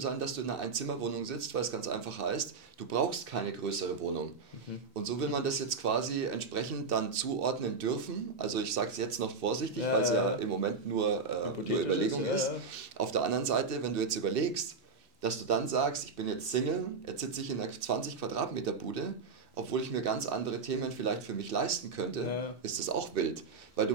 sein, dass du in einer Einzimmerwohnung sitzt, weil es ganz einfach heißt, du brauchst keine größere Wohnung. Mhm. Und so will man das jetzt quasi entsprechend dann zuordnen dürfen. Also ich sage es jetzt noch vorsichtig, ja, weil es ja, im Moment nur, äh, nur Überlegung ist. ist. Auf der anderen Seite, wenn du jetzt überlegst, dass du dann sagst, ich bin jetzt Single, jetzt sitze ich in einer 20 Quadratmeter Bude, obwohl ich mir ganz andere Themen vielleicht für mich leisten könnte, ist das auch wild. Weil du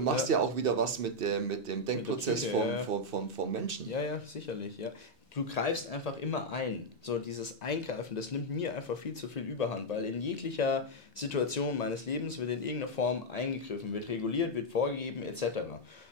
machst ja, ja auch wieder was mit dem, mit dem Denkprozess mit vom, ja, ja. Vom, vom, vom Menschen. Ja, ja, sicherlich, ja. Du greifst einfach immer ein. So dieses Eingreifen, das nimmt mir einfach viel zu viel Überhand, weil in jeglicher Situation meines Lebens wird in irgendeiner Form eingegriffen, wird reguliert, wird vorgegeben, etc.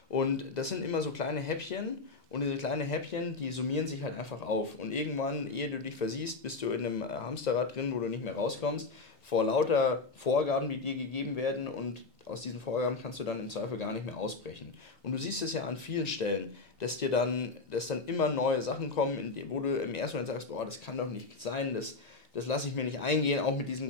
Und das sind immer so kleine Häppchen und diese kleinen Häppchen, die summieren sich halt einfach auf. Und irgendwann, ehe du dich versiehst, bist du in einem Hamsterrad drin, wo du nicht mehr rauskommst, vor lauter Vorgaben, die dir gegeben werden und aus diesen Vorgaben kannst du dann im Zweifel gar nicht mehr ausbrechen. Und du siehst es ja an vielen Stellen, dass dir dann, dass dann immer neue Sachen kommen, wo du im ersten Moment sagst, boah, das kann doch nicht sein, das, das lasse ich mir nicht eingehen, auch mit diesen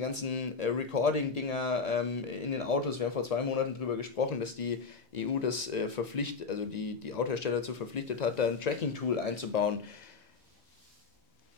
ganzen äh, Recording-Dinger ähm, in den Autos. Wir haben vor zwei Monaten darüber gesprochen, dass die EU das äh, verpflichtet, also die, die Autohersteller dazu verpflichtet hat, da ein Tracking-Tool einzubauen.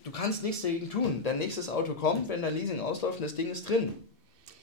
Du kannst nichts dagegen tun. Dein nächstes Auto kommt, wenn dein Leasing ausläuft und das Ding ist drin.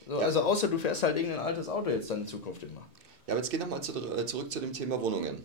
So, ja. Also außer du fährst halt irgendein altes Auto jetzt dann in Zukunft immer. Ja, aber jetzt geh nochmal zu, äh, zurück zu dem Thema Wohnungen.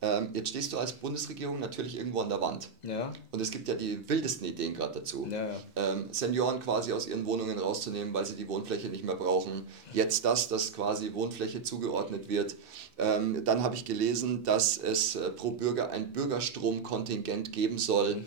Ähm, jetzt stehst du als Bundesregierung natürlich irgendwo an der Wand. Ja. Und es gibt ja die wildesten Ideen gerade dazu. Ja, ja. Ähm, Senioren quasi aus ihren Wohnungen rauszunehmen, weil sie die Wohnfläche nicht mehr brauchen. Jetzt das, dass quasi Wohnfläche zugeordnet wird. Ähm, dann habe ich gelesen, dass es äh, pro Bürger ein Bürgerstromkontingent geben soll. Mhm.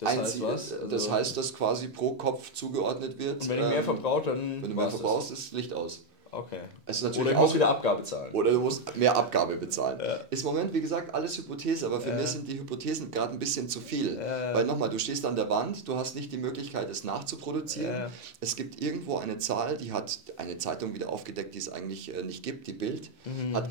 Das heißt was? Also das heißt, dass quasi pro Kopf zugeordnet wird. Und wenn ich mehr ähm, verbrauche, dann. Wenn du mehr verbrauchst, ist Licht aus. Okay. Also natürlich oder du musst wieder Abgabe zahlen. Oder du musst mehr Abgabe bezahlen. Ja. Ist im Moment, wie gesagt, alles Hypothese, aber für ja. mich sind die Hypothesen gerade ein bisschen zu viel. Ja. Weil nochmal, du stehst an der Wand, du hast nicht die Möglichkeit, es nachzuproduzieren. Es gibt irgendwo eine Zahl, die hat eine Zeitung wieder aufgedeckt, die es eigentlich äh, nicht gibt, die Bild, mhm. hat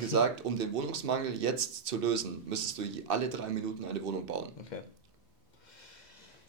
gesagt, um den Wohnungsmangel jetzt zu lösen, müsstest du alle drei Minuten eine Wohnung bauen. Okay.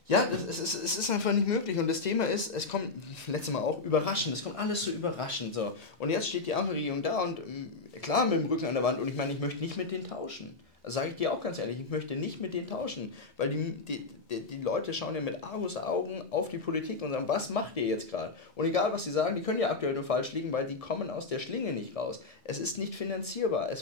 Ja, es ist, es ist einfach nicht möglich. Und das Thema ist, es kommt, letztes Mal auch, überraschend. Es kommt alles so überraschend. So. Und jetzt steht die Ampelregierung da und mm, klar mit dem Rücken an der Wand. Und ich meine, ich möchte nicht mit denen tauschen. Sage ich dir auch ganz ehrlich, ich möchte nicht mit denen tauschen. Weil die, die, die, die Leute schauen ja mit Augen auf die Politik und sagen, was macht ihr jetzt gerade? Und egal was sie sagen, die können ja aktuell nur falsch liegen, weil die kommen aus der Schlinge nicht raus. Es ist nicht finanzierbar, es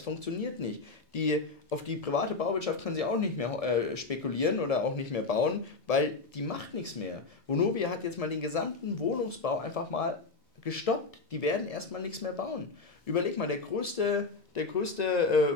funktioniert nicht die, auf die private Bauwirtschaft kann sie auch nicht mehr äh, spekulieren oder auch nicht mehr bauen, weil die macht nichts mehr. Vonovia hat jetzt mal den gesamten Wohnungsbau einfach mal gestoppt. Die werden erstmal nichts mehr bauen. Überleg mal, der größte, der größte äh,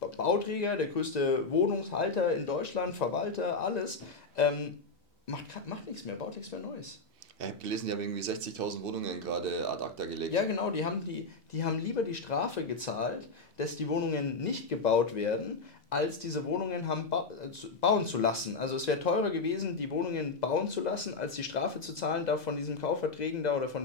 Bauträger, der größte Wohnungshalter in Deutschland, Verwalter, alles, ähm, macht, macht nichts mehr, baut nichts mehr Neues. ich habe gelesen, die haben irgendwie 60.000 Wohnungen gerade ad acta gelegt. Ja, genau, die haben, die, die haben lieber die Strafe gezahlt, dass die Wohnungen nicht gebaut werden, als diese Wohnungen haben ba äh, bauen zu lassen. Also es wäre teurer gewesen, die Wohnungen bauen zu lassen, als die Strafe zu zahlen, da von diesen Kaufverträgen da oder von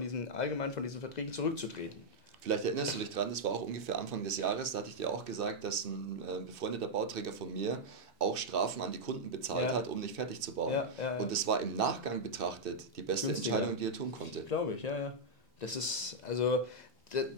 diesen allgemein von diesen Verträgen zurückzutreten. Vielleicht erinnerst du dich dran, das war auch ungefähr Anfang des Jahres, da hatte ich dir auch gesagt, dass ein äh, befreundeter Bauträger von mir auch Strafen an die Kunden bezahlt ja. hat, um nicht fertig zu bauen. Ja, ja, Und das war im Nachgang betrachtet die beste Günstiger. Entscheidung, die er tun konnte. Glaube ich, ja, ja. Das ist, also,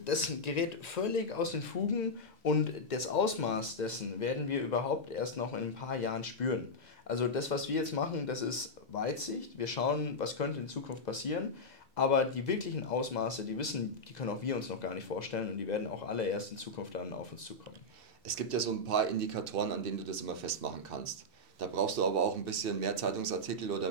das gerät völlig aus den Fugen und das Ausmaß dessen werden wir überhaupt erst noch in ein paar Jahren spüren. Also das, was wir jetzt machen, das ist Weitsicht. Wir schauen, was könnte in Zukunft passieren. Aber die wirklichen Ausmaße, die wissen, die können auch wir uns noch gar nicht vorstellen und die werden auch alle erst in Zukunft dann auf uns zukommen. Es gibt ja so ein paar Indikatoren, an denen du das immer festmachen kannst. Da brauchst du aber auch ein bisschen mehr Zeitungsartikel oder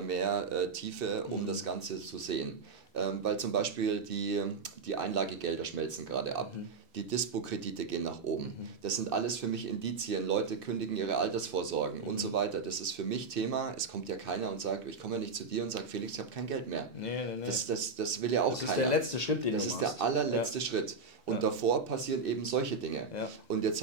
mehr äh, Tiefe, um mhm. das Ganze zu sehen. Ähm, weil zum Beispiel die, die Einlagegelder schmelzen gerade ab. Mhm die Dispo-Kredite gehen nach oben. Mhm. Das sind alles für mich Indizien. Leute kündigen ihre Altersvorsorgen mhm. und so weiter. Das ist für mich Thema. Es kommt ja keiner und sagt, ich komme ja nicht zu dir und sage, Felix, ich habe kein Geld mehr. Nee, nee, nee. Das, das, das will ja auch das keiner. Das ist der letzte Schritt, den Das ist der allerletzte ja. Schritt. Und ja. davor passieren eben solche Dinge. Ja. Und jetzt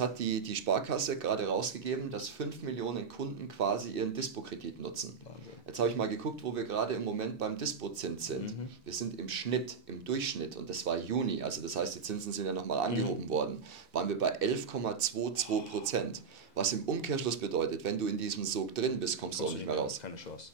hat die, die Sparkasse gerade rausgegeben, dass 5 Millionen Kunden quasi ihren Dispo-Kredit nutzen. Wahnsinn. Jetzt habe ich mal geguckt, wo wir gerade im Moment beim Dispozins sind. Mhm. Wir sind im Schnitt, im Durchschnitt, und das war Juni, also das heißt, die Zinsen sind ja nochmal mhm. angehoben mhm. worden, waren wir bei 11,22 Prozent. Was im Umkehrschluss bedeutet, wenn du in diesem Sog drin bist, kommst du auch nicht mehr raus. Keine Chance.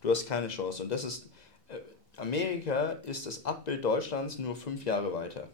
Du hast keine Chance. Und das ist, äh, Amerika ist das Abbild Deutschlands nur fünf Jahre weiter.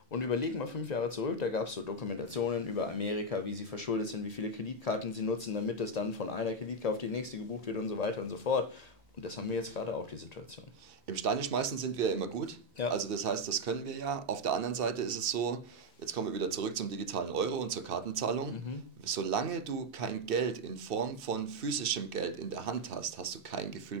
Und überleg mal fünf Jahre zurück, da gab es so Dokumentationen über Amerika, wie sie verschuldet sind, wie viele Kreditkarten sie nutzen, damit es dann von einer Kreditkarte auf die nächste gebucht wird und so weiter und so fort. Und das haben wir jetzt gerade auch, die Situation. Im Steine schmeißen sind wir immer gut. Ja. Also das heißt, das können wir ja. Auf der anderen Seite ist es so, jetzt kommen wir wieder zurück zum digitalen Euro und zur Kartenzahlung. Mhm. Solange du kein Geld in Form von physischem Geld in der Hand hast, hast du kein Gefühl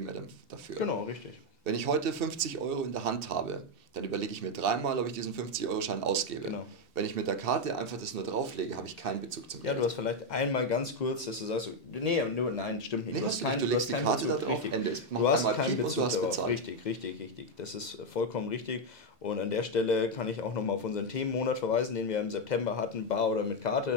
mehr dafür. Genau, richtig. Wenn ich heute 50 Euro in der Hand habe, dann überlege ich mir dreimal, ob ich diesen 50-Euro-Schein ausgebe. Genau. Wenn ich mit der Karte einfach das nur drauflege, habe ich keinen Bezug zum Geld. Ja, du hast vielleicht einmal ganz kurz, dass du sagst, nee, nur, nein, stimmt nicht. Nee, du, hast kein, du legst die Karte Bezug, da drauf, Ende. Es du hast keinen Bezug, du hast bezahlt. Richtig, richtig, richtig. Das ist vollkommen richtig. Und an der Stelle kann ich auch nochmal auf unseren Themenmonat verweisen, den wir im September hatten, Bar oder mit Karte.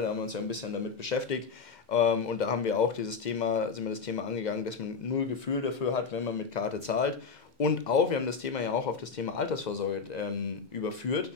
Da haben wir uns ja ein bisschen damit beschäftigt. Ähm, und da haben wir auch dieses Thema, sind wir das Thema angegangen, dass man null Gefühl dafür hat, wenn man mit Karte zahlt. Und auch, wir haben das Thema ja auch auf das Thema Altersvorsorge ähm, überführt,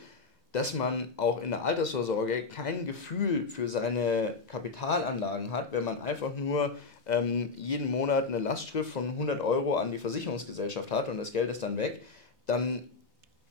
dass man auch in der Altersvorsorge kein Gefühl für seine Kapitalanlagen hat, wenn man einfach nur ähm, jeden Monat eine Lastschrift von 100 Euro an die Versicherungsgesellschaft hat und das Geld ist dann weg, dann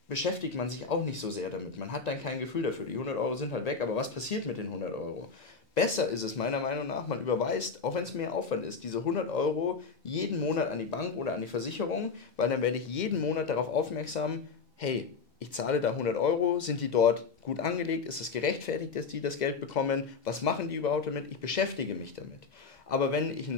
beschäftigt man sich auch nicht so sehr damit. Man hat dann kein Gefühl dafür. Die 100 Euro sind halt weg, aber was passiert mit den 100 Euro? Besser ist es meiner Meinung nach, man überweist, auch wenn es mehr Aufwand ist, diese 100 Euro jeden Monat an die Bank oder an die Versicherung, weil dann werde ich jeden Monat darauf aufmerksam, hey, ich zahle da 100 Euro, sind die dort gut angelegt, ist es gerechtfertigt, dass die das Geld bekommen, was machen die überhaupt damit, ich beschäftige mich damit. Aber wenn ich ein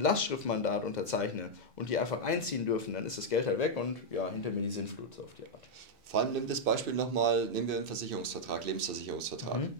Lastschriftmandat unterzeichne und die einfach einziehen dürfen, dann ist das Geld halt weg und ja, hinter mir die Sinnflut so auf die Art. Vor allem nimm das Beispiel nochmal, nehmen wir einen Versicherungsvertrag, Lebensversicherungsvertrag. Mhm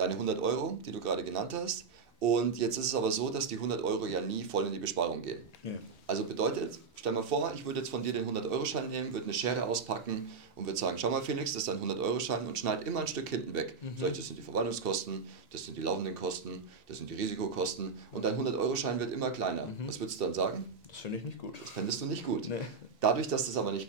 deine 100 Euro, die du gerade genannt hast. Und jetzt ist es aber so, dass die 100 Euro ja nie voll in die Besparung gehen. Ja. Also bedeutet, stell mal vor, ich würde jetzt von dir den 100-Euro-Schein nehmen, würde eine Schere auspacken und würde sagen, schau mal Felix, das ist ein 100-Euro-Schein und schneid immer ein Stück hinten weg. Mhm. Ich, das sind die Verwaltungskosten, das sind die laufenden Kosten, das sind die Risikokosten und dein 100-Euro-Schein wird immer kleiner. Mhm. Was würdest du dann sagen? Das finde ich nicht gut. Das fändest du nicht gut. Nee. Dadurch, dass das aber nicht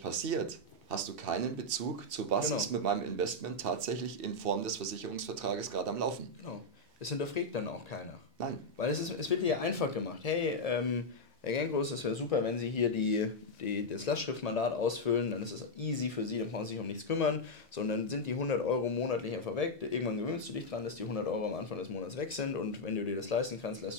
passiert, hast du keinen Bezug zu was genau. ist mit meinem Investment tatsächlich in Form des Versicherungsvertrages gerade am Laufen. Genau. Es hinterfragt dann auch keiner. Nein. Weil es, ist, es wird dir einfach gemacht. Hey, ähm, Herr Genkos, es wäre super, wenn Sie hier die, die, das Lastschriftmandat ausfüllen, dann ist es easy für Sie, dann brauchen Sie sich um nichts kümmern, sondern sind die 100 Euro monatlich einfach weg. Irgendwann gewöhnst du dich dran, dass die 100 Euro am Anfang des Monats weg sind und wenn du dir das leisten kannst, lässt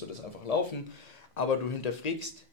du das einfach laufen. Aber du hinterfragst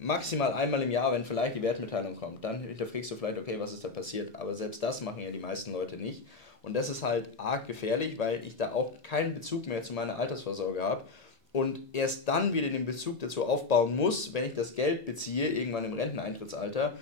maximal einmal im Jahr, wenn vielleicht die Wertmitteilung kommt. Dann hinterfragst du vielleicht, okay, was ist da passiert. Aber selbst das machen ja die meisten Leute nicht. Und das ist halt arg gefährlich, weil ich da auch keinen Bezug mehr zu meiner Altersvorsorge habe. Und erst dann wieder den Bezug dazu aufbauen muss, wenn ich das Geld beziehe, irgendwann im Renteneintrittsalter.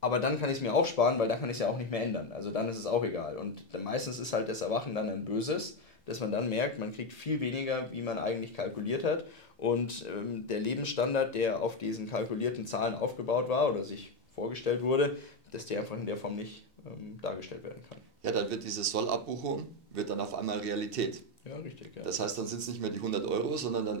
Aber dann kann ich es mir auch sparen, weil dann kann ich es ja auch nicht mehr ändern. Also dann ist es auch egal. Und meistens ist halt das Erwachen dann ein böses, dass man dann merkt, man kriegt viel weniger, wie man eigentlich kalkuliert hat. Und ähm, der Lebensstandard, der auf diesen kalkulierten Zahlen aufgebaut war oder sich vorgestellt wurde, dass der einfach in der Form nicht ähm, dargestellt werden kann. Ja, dann wird diese Sollabbuchung wird dann auf einmal Realität. Ja, richtig. Ja. Das heißt, dann sind es nicht mehr die 100 Euro, sondern dann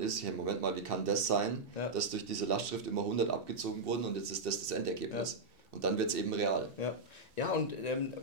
ist, hey, Moment mal, wie kann das sein, ja. dass durch diese Lastschrift immer 100 abgezogen wurden und jetzt ist das das Endergebnis. Ja. Und dann wird es eben real. Ja, ja und ähm,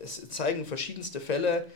es zeigen verschiedenste Fälle,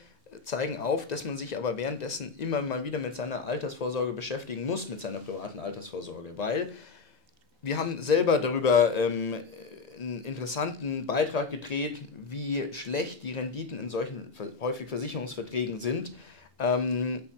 zeigen auf, dass man sich aber währenddessen immer mal wieder mit seiner Altersvorsorge beschäftigen muss, mit seiner privaten Altersvorsorge, weil wir haben selber darüber ähm, einen interessanten Beitrag gedreht, wie schlecht die Renditen in solchen häufig Versicherungsverträgen sind. Ähm,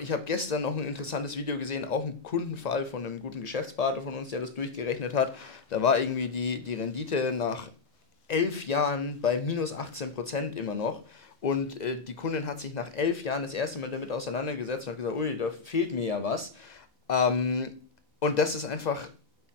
ich habe gestern noch ein interessantes Video gesehen, auch ein Kundenfall von einem guten Geschäftspartner von uns, der das durchgerechnet hat. Da war irgendwie die, die Rendite nach elf Jahren bei minus 18 Prozent immer noch. Und äh, die Kundin hat sich nach elf Jahren das erste Mal damit auseinandergesetzt und hat gesagt, ui, da fehlt mir ja was. Ähm, und das ist einfach,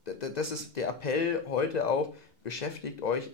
das ist der Appell heute auch, beschäftigt euch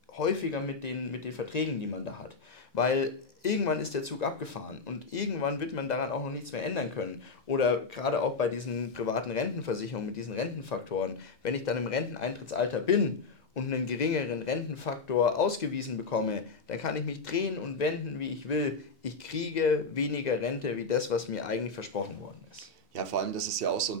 häufiger mit den, mit den Verträgen, die man da hat. Weil irgendwann ist der Zug abgefahren und irgendwann wird man daran auch noch nichts mehr ändern können. Oder gerade auch bei diesen privaten Rentenversicherungen mit diesen Rentenfaktoren. Wenn ich dann im Renteneintrittsalter bin und einen geringeren Rentenfaktor ausgewiesen bekomme, dann kann ich mich drehen und wenden, wie ich will. Ich kriege weniger Rente wie das, was mir eigentlich versprochen worden ist. Ja, vor allem, das ist ja auch so ein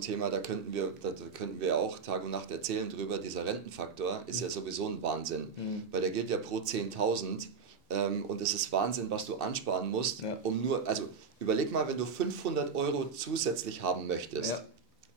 Thema, da könnten wir, da könnten wir auch Tag und Nacht erzählen drüber. Dieser Rentenfaktor ist mhm. ja sowieso ein Wahnsinn, mhm. weil der gilt ja pro 10.000 ähm, und es ist Wahnsinn, was du ansparen musst, ja. um nur, also überleg mal, wenn du 500 Euro zusätzlich haben möchtest. Ja.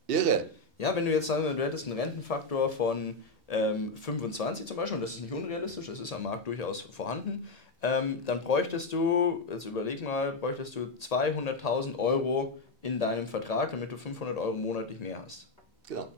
Irre. Ja, wenn du jetzt sagen du hättest einen Rentenfaktor von ähm, 25 zum Beispiel, und das ist nicht unrealistisch, das ist am Markt durchaus vorhanden, ähm, dann bräuchtest du, jetzt überleg mal, bräuchtest du 200.000 Euro in deinem Vertrag, damit du 500 Euro monatlich mehr hast. Genau.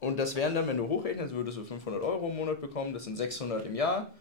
Und das wären dann, wenn du hochrechnest, würdest du 500 Euro im Monat bekommen, das sind 600 im Jahr,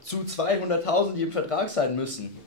zu 200.000, die im Vertrag sein müssen.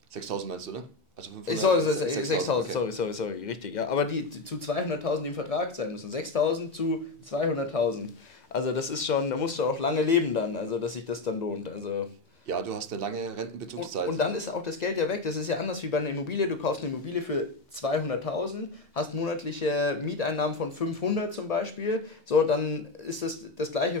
6.000 meinst du, ne? Also 500, sorry, 6.000, okay. sorry, sorry, sorry, richtig, ja. Aber die, die zu 200.000, die im Vertrag sein müssen. 6.000 zu 200.000. Also das ist schon, da musst du auch lange leben dann, also dass sich das dann lohnt. Also ja, du hast eine lange Rentenbezugszeit. Und, und, dann ist auch das Geld ja weg. Das ist ja anders wie bei einer Immobilie. Du kaufst eine Immobilie für 200.000, hast monatliche Mieteinnahmen von 500 zum Beispiel. So, dann ist das das gleiche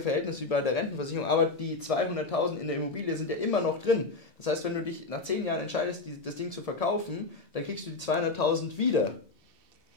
Verhältnis wie bei der Rentenversicherung. Aber die 200.000 in der Immobilie sind ja immer noch drin. Das heißt, wenn du dich nach 10 Jahren entscheidest, das Ding zu verkaufen, dann kriegst du die 200.000 wieder.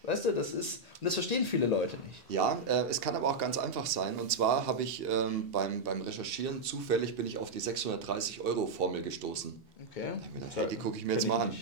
Weißt du, das ist, und das verstehen viele Leute nicht. Ja, äh, es kann aber auch ganz einfach sein. Und zwar habe ich ähm, beim, beim Recherchieren zufällig bin ich auf die 630 Euro Formel gestoßen. Okay. Gedacht, hey, die gucke ich mir jetzt mal an.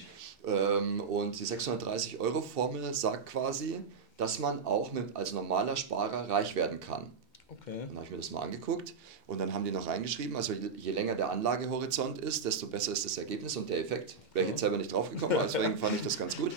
Ähm, und die 630 Euro Formel sagt quasi, dass man auch mit, als normaler Sparer reich werden kann. Okay. Dann habe ich mir das mal angeguckt und dann haben die noch reingeschrieben, also je länger der Anlagehorizont ist, desto besser ist das Ergebnis und der Effekt. Wäre ich jetzt selber nicht drauf gekommen, deswegen fand ich das ganz gut.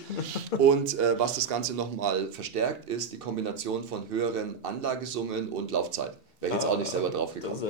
Und äh, was das Ganze nochmal verstärkt, ist die Kombination von höheren Anlagesummen und Laufzeit. Wäre ich jetzt auch nicht selber ah, drauf gekommen.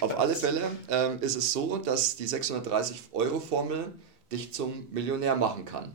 Auf alle Fälle ähm, ist es so, dass die 630 Euro Formel dich zum Millionär machen kann.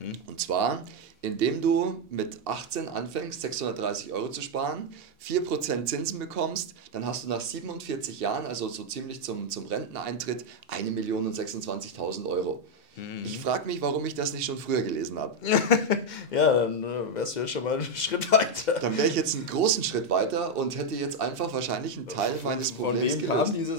Mhm. Und zwar, indem du mit 18 anfängst, 630 Euro zu sparen, 4% Zinsen bekommst, dann hast du nach 47 Jahren, also so ziemlich zum, zum Renteneintritt, 1.026.000 Euro. Mhm. Ich frage mich, warum ich das nicht schon früher gelesen habe. ja, dann äh, wärst du ja schon mal einen Schritt weiter. Dann wäre ich jetzt einen großen Schritt weiter und hätte jetzt einfach wahrscheinlich einen Teil meines Problems Von wem gelöst. kam diese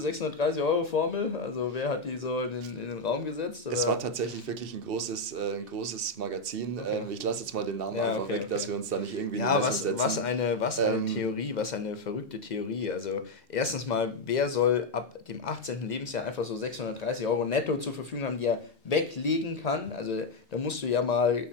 630 Euro Formel? Also wer hat die so in den, in den Raum gesetzt? Oder? Es war tatsächlich wirklich ein großes, äh, ein großes Magazin. Okay. Ähm, ich lasse jetzt mal den Namen ja, einfach okay, weg, okay. dass wir uns da nicht irgendwie ja, was, setzen. Was eine, was eine ähm, Theorie, was eine verrückte Theorie. Also erstens mal, wer soll ab dem 18. Lebensjahr einfach so 630 Euro netto zur Verfügung haben, die er weglegen kann. Also da musst du ja mal, äh,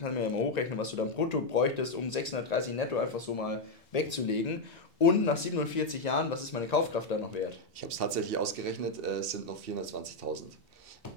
kannst mir ja mal hochrechnen, was du dann brutto bräuchtest, um 630 netto einfach so mal wegzulegen. Und nach 47 Jahren, was ist meine Kaufkraft dann noch wert? Ich habe es tatsächlich ausgerechnet, äh, es sind noch 420.000.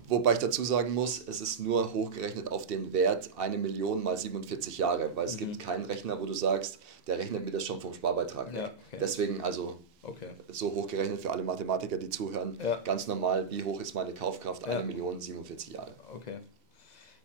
Wobei ich dazu sagen muss, es ist nur hochgerechnet auf den Wert eine Million mal 47 Jahre, weil es mhm. gibt keinen Rechner, wo du sagst, der rechnet mir das schon vom Sparbeitrag. Ja, okay. Deswegen also Okay. So hochgerechnet für alle Mathematiker, die zuhören. Ja. Ganz normal, wie hoch ist meine Kaufkraft? Eine ja. Million 47 Jahre. Okay.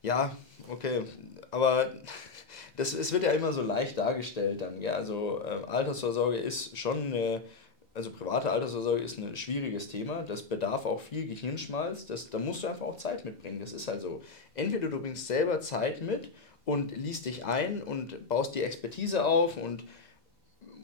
Ja, okay. Aber das, es wird ja immer so leicht dargestellt dann. Ja? Also äh, Altersvorsorge ist schon eine, also private Altersvorsorge ist ein schwieriges Thema. Das bedarf auch viel Gehirnschmalz. Das, da musst du einfach auch Zeit mitbringen. Das ist halt so. Entweder du bringst selber Zeit mit und liest dich ein und baust die Expertise auf und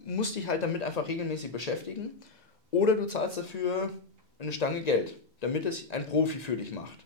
musst dich halt damit einfach regelmäßig beschäftigen. Oder du zahlst dafür eine Stange Geld, damit es ein Profi für dich macht.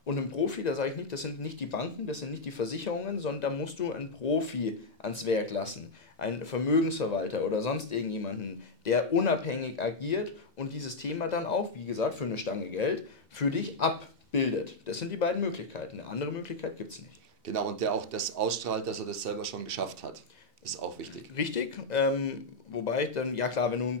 Und ein Profi, da sage ich nicht, das sind nicht die Banken, das sind nicht die Versicherungen, sondern da musst du einen Profi ans Werk lassen. Einen Vermögensverwalter oder sonst irgendjemanden, der unabhängig agiert und dieses Thema dann auch, wie gesagt, für eine Stange Geld für dich abbildet. Das sind die beiden Möglichkeiten. Eine andere Möglichkeit gibt es nicht. Genau, und der auch das ausstrahlt, dass er das selber schon geschafft hat ist auch wichtig. Richtig, ähm, wobei dann, ja klar, wenn du einen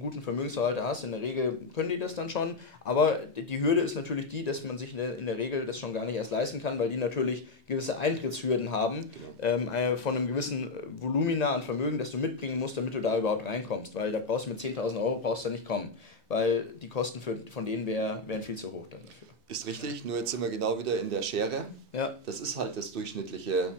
guten Vermögensverhalter hast, in der Regel können die das dann schon, aber die Hürde ist natürlich die, dass man sich in der Regel das schon gar nicht erst leisten kann, weil die natürlich gewisse Eintrittshürden haben, genau. ähm, von einem gewissen Volumina an Vermögen, das du mitbringen musst, damit du da überhaupt reinkommst, weil da brauchst du mit 10.000 Euro brauchst du nicht kommen, weil die Kosten für, von denen wär, wären viel zu hoch dann dafür. Ist richtig, nur jetzt sind wir genau wieder in der Schere. Ja. Das ist halt das durchschnittliche.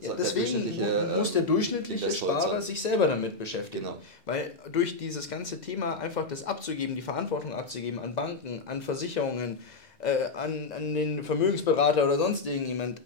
Ja, deswegen durchschnittliche, muss der durchschnittliche Sparer sich selber damit beschäftigen. Genau. Weil durch dieses ganze Thema einfach das abzugeben, die Verantwortung abzugeben an Banken, an Versicherungen, äh, an, an den Vermögensberater oder sonst irgendjemand,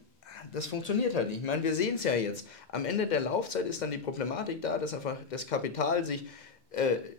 das funktioniert halt nicht. Ich meine, wir sehen es ja jetzt. Am Ende der Laufzeit ist dann die Problematik da, dass einfach das Kapital sich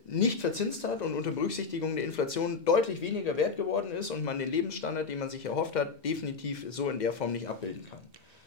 nicht verzinst hat und unter Berücksichtigung der Inflation deutlich weniger wert geworden ist und man den Lebensstandard, den man sich erhofft hat, definitiv so in der Form nicht abbilden kann.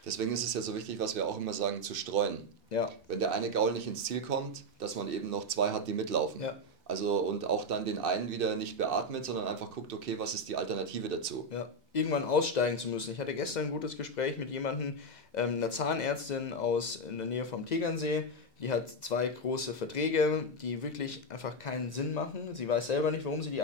Deswegen ist es ja so wichtig, was wir auch immer sagen, zu streuen. Ja. Wenn der eine Gaul nicht ins Ziel kommt, dass man eben noch zwei hat, die mitlaufen. Ja. Also und auch dann den einen wieder nicht beatmet, sondern einfach guckt, okay, was ist die Alternative dazu? Ja. Irgendwann aussteigen zu müssen. Ich hatte gestern ein gutes Gespräch mit jemandem, ähm, einer Zahnärztin aus in der Nähe vom Tegernsee. Die hat zwei große Verträge, die wirklich einfach keinen Sinn machen. Sie weiß selber nicht, warum sie die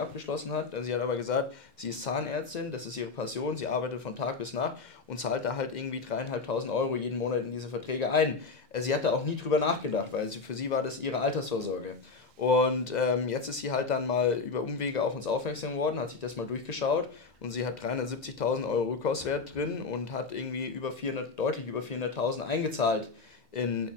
abgeschlossen hat. Sie hat aber gesagt, sie ist Zahnärztin, das ist ihre Passion, sie arbeitet von Tag bis Nacht und zahlt da halt irgendwie dreieinhalbtausend Euro jeden Monat in diese Verträge ein. Äh, sie hat da auch nie drüber nachgedacht, weil sie, für sie war das ihre Altersvorsorge. Und ähm, jetzt ist sie halt dann mal über Umwege auf uns aufmerksam geworden, hat sich das mal durchgeschaut und sie hat 370.000 Euro Rückkaufswert drin und hat irgendwie über 400, deutlich über 400.000 eingezahlt in,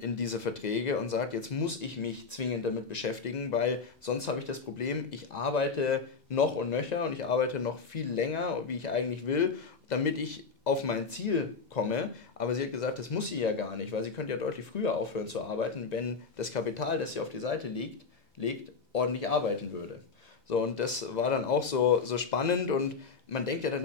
in diese Verträge und sagt, jetzt muss ich mich zwingend damit beschäftigen, weil sonst habe ich das Problem, ich arbeite noch und nöcher und ich arbeite noch viel länger, wie ich eigentlich will, damit ich auf mein Ziel komme. Aber sie hat gesagt, das muss sie ja gar nicht, weil sie könnte ja deutlich früher aufhören zu arbeiten, wenn das Kapital, das sie auf die Seite legt, legt, ordentlich arbeiten würde. So, und das war dann auch so, so spannend und man denkt ja dann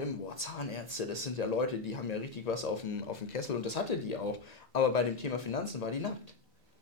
immer, boah, Zahnärzte, das sind ja Leute, die haben ja richtig was auf dem, auf dem Kessel und das hatte die auch. Aber bei dem Thema Finanzen war die nackt.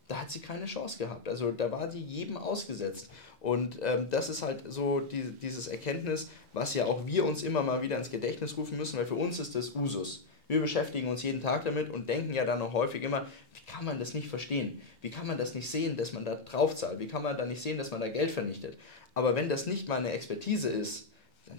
Da hat sie keine Chance gehabt. Also da war sie jedem ausgesetzt. Und ähm, das ist halt so die, dieses Erkenntnis, was ja auch wir uns immer mal wieder ins Gedächtnis rufen müssen, weil für uns ist das Usus. Wir beschäftigen uns jeden Tag damit und denken ja dann auch häufig immer, wie kann man das nicht verstehen? Wie kann man das nicht sehen, dass man da drauf zahlt? Wie kann man da nicht sehen, dass man da Geld vernichtet? Aber wenn das nicht meine Expertise ist, dann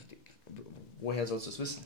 woher sollst du es wissen?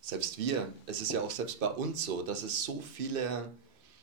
Selbst wir, es ist ja auch selbst bei uns so, dass es so viele,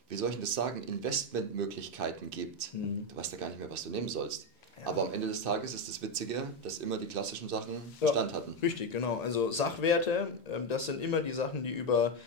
wie soll ich das sagen, Investmentmöglichkeiten gibt. Mhm. Du weißt ja gar nicht mehr, was du nehmen sollst. Ja. Aber am Ende des Tages ist das Witzige, dass immer die klassischen Sachen Bestand ja, hatten. Richtig, genau. Also Sachwerte, ähm, das sind immer die Sachen, die über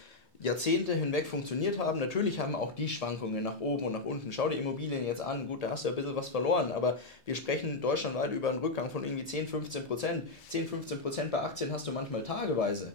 Jahrzehnte hinweg funktioniert haben. Natürlich haben auch die Schwankungen nach oben und nach unten. Schau dir Immobilien jetzt an. Gut, da hast du ein bisschen was verloren, aber wir sprechen deutschlandweit über einen Rückgang von irgendwie 10, 15 Prozent. 10, 15 Prozent bei Aktien hast du manchmal tageweise.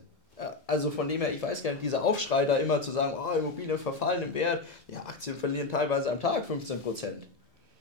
Also von dem her, ich weiß gar nicht, dieser Aufschrei da immer zu sagen, oh, Immobilien verfallen im Wert. Ja, Aktien verlieren teilweise am Tag 15 Prozent.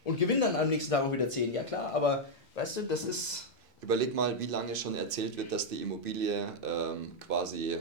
Und gewinnen dann am nächsten Tag auch wieder 10. Ja klar, aber weißt du, das ist... Überleg mal, wie lange schon erzählt wird, dass die Immobilie ähm, quasi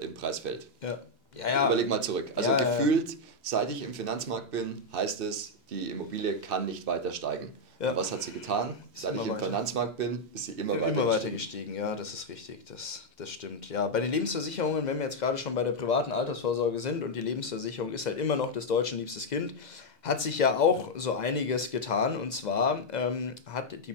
im Preis fällt. Ja. Ja, ja. Überleg mal zurück. Also ja, gefühlt, seit ich im Finanzmarkt bin, heißt es, die Immobilie kann nicht weiter steigen. Ja. Was hat sie getan? Seit ich im weiter. Finanzmarkt bin, ist sie immer, ja, weiter, immer weiter gestiegen. Ja, das ist richtig. Das, das stimmt. Ja, bei den Lebensversicherungen, wenn wir jetzt gerade schon bei der privaten Altersvorsorge sind und die Lebensversicherung ist halt immer noch des Deutschen liebstes Kind, hat sich ja auch so einiges getan. Und zwar ähm, hat die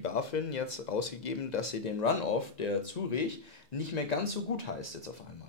BaFin jetzt rausgegeben, dass sie den Runoff der Zurich nicht mehr ganz so gut heißt jetzt auf einmal.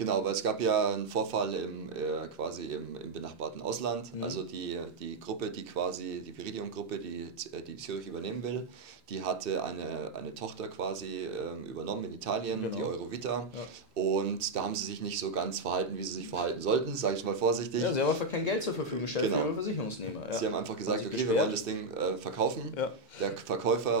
Genau, weil es gab ja einen Vorfall im, äh, quasi im, im benachbarten Ausland. Mhm. Also die, die Gruppe, die quasi, die Viridium-Gruppe, die, äh, die Zürich übernehmen will, die hatte eine, eine Tochter quasi ähm, übernommen in Italien, genau. die Eurovita. Ja. Und da haben sie sich nicht so ganz verhalten, wie sie sich verhalten sollten, sage ich mal vorsichtig. Ja, sie haben einfach kein Geld zur Verfügung gestellt genau. für ihre Versicherungsnehmer. Ja. Sie haben einfach gesagt, okay, wir wollen das Ding äh, verkaufen. Ja. Der Verkäufer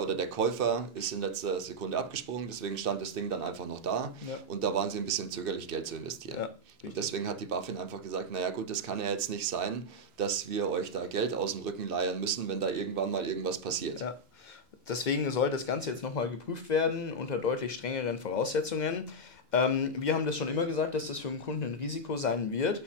oder der Käufer ist in letzter Sekunde abgesprungen, deswegen stand das Ding dann einfach noch da. Und da waren sie ein bisschen zögerlich, Geld zu investieren. Und deswegen hat die BaFin einfach gesagt, naja gut, das kann ja jetzt nicht sein, dass wir euch da Geld aus dem Rücken leiern müssen, wenn da irgendwann mal irgendwas passiert. Ja. Deswegen soll das Ganze jetzt nochmal geprüft werden unter deutlich strengeren Voraussetzungen. Ähm, wir haben das schon immer gesagt, dass das für den Kunden ein Risiko sein wird.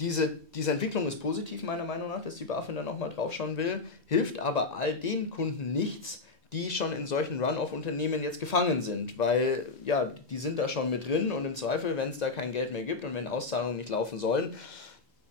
Diese, diese Entwicklung ist positiv meiner Meinung nach, dass die BaFin da nochmal draufschauen will, hilft aber all den Kunden nichts, die schon in solchen Run-Off-Unternehmen jetzt gefangen sind, weil ja, die sind da schon mit drin und im Zweifel, wenn es da kein Geld mehr gibt und wenn Auszahlungen nicht laufen sollen,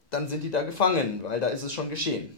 dann sind die da gefangen, weil da ist es schon geschehen.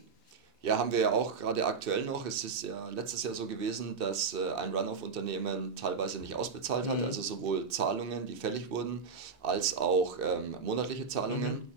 Ja, haben wir ja auch gerade aktuell noch. Es ist ja letztes Jahr so gewesen, dass äh, ein Run-Off-Unternehmen teilweise nicht ausbezahlt hat, mhm. also sowohl Zahlungen, die fällig wurden, als auch ähm, monatliche Zahlungen. Mhm.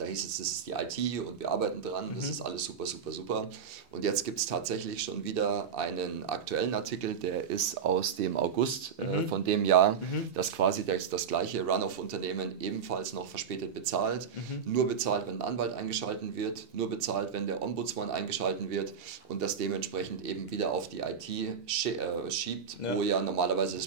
Da hieß es, das ist die IT und wir arbeiten dran, mhm. das ist alles super, super, super. Und jetzt gibt es tatsächlich schon wieder einen aktuellen Artikel, der ist aus dem August äh, mhm. von dem Jahr, mhm. dass quasi das, das gleiche Run-Off-Unternehmen ebenfalls noch verspätet bezahlt. Mhm. Nur bezahlt, wenn ein Anwalt eingeschalten wird, nur bezahlt, wenn der Ombudsmann eingeschalten wird und das dementsprechend eben wieder auf die IT äh, schiebt, ja. wo ja normalerweise das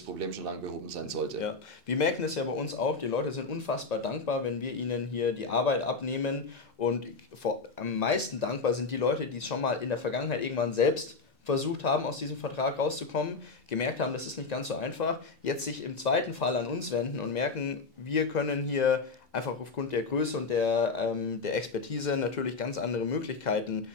Problem schon lange behoben sein sollte. Ja. Wir merken es ja bei uns auch, die Leute sind unfassbar dankbar, wenn wir ihnen hier die Arbeit abnehmen abnehmen. Und vor, am meisten dankbar sind die Leute, die es schon mal in der Vergangenheit irgendwann selbst versucht haben, aus diesem Vertrag rauszukommen. gemerkt haben, das ist nicht ganz so einfach, jetzt sich im zweiten Fall an uns wenden und merken, wir können hier einfach aufgrund der Größe und der, ähm, der Expertise natürlich ganz andere Möglichkeiten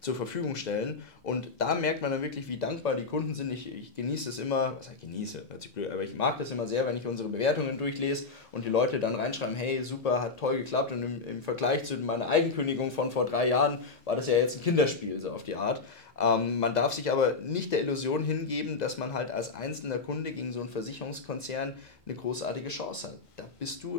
zur Verfügung stellen. Und da merkt man dann wirklich, wie dankbar die Kunden sind. Ich, ich genieße es immer, was heißt genieße, aber ich mag das immer sehr, wenn ich unsere Bewertungen durchlese und die Leute dann reinschreiben, hey, super, hat toll geklappt. Und im, im Vergleich zu meiner Eigenkündigung von vor drei Jahren war das ja jetzt ein Kinderspiel, so auf die Art. Ähm, man darf sich aber nicht der Illusion hingeben, dass man halt als einzelner Kunde gegen so einen Versicherungskonzern eine großartige Chance hat. Da bist du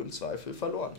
im Zweifel verloren.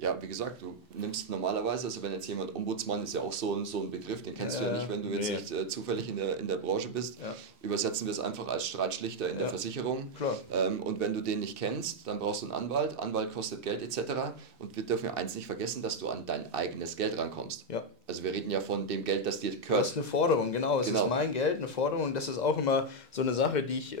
Ja, wie gesagt, du nimmst normalerweise, also wenn jetzt jemand Ombudsmann ist ja auch so ein, so ein Begriff, den kennst ja, du ja nicht, wenn du jetzt nee. nicht äh, zufällig in der, in der Branche bist. Ja. Übersetzen wir es einfach als Streitschlichter in ja. der Versicherung. Ähm, und wenn du den nicht kennst, dann brauchst du einen Anwalt. Anwalt kostet Geld etc. Und wir dürfen ja eins nicht vergessen, dass du an dein eigenes Geld rankommst. Ja. Also wir reden ja von dem Geld, das dir gehört. Das ist eine Forderung, genau. Es genau. ist mein Geld, eine Forderung. Und das ist auch immer so eine Sache, die ich,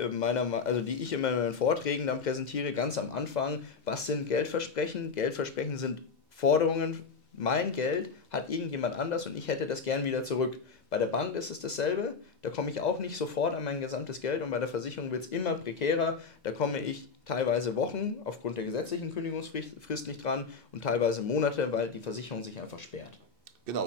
äh, meiner, also die ich immer in meinen Vorträgen dann präsentiere, ganz am Anfang. Was sind Geldversprechen? Geldversprechen sind Forderungen, mein Geld hat irgendjemand anders und ich hätte das gern wieder zurück. Bei der Bank ist es dasselbe, da komme ich auch nicht sofort an mein gesamtes Geld und bei der Versicherung wird es immer prekärer, da komme ich teilweise Wochen aufgrund der gesetzlichen Kündigungsfrist nicht dran und teilweise Monate, weil die Versicherung sich einfach sperrt. Genau,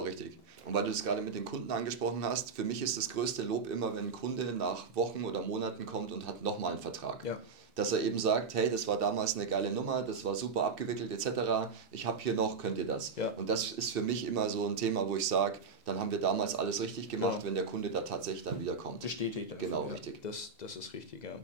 richtig. Und weil du es gerade mit den Kunden angesprochen hast, für mich ist das größte Lob immer, wenn ein Kunde nach Wochen oder Monaten kommt und hat nochmal einen Vertrag. Ja dass er eben sagt, hey, das war damals eine geile Nummer, das war super abgewickelt etc. Ich habe hier noch, könnt ihr das? Ja. Und das ist für mich immer so ein Thema, wo ich sage, dann haben wir damals alles richtig gemacht, genau. wenn der Kunde da tatsächlich dann wiederkommt. Bestätigt. Dafür, genau, ja. richtig. Das, das ist richtig, ja.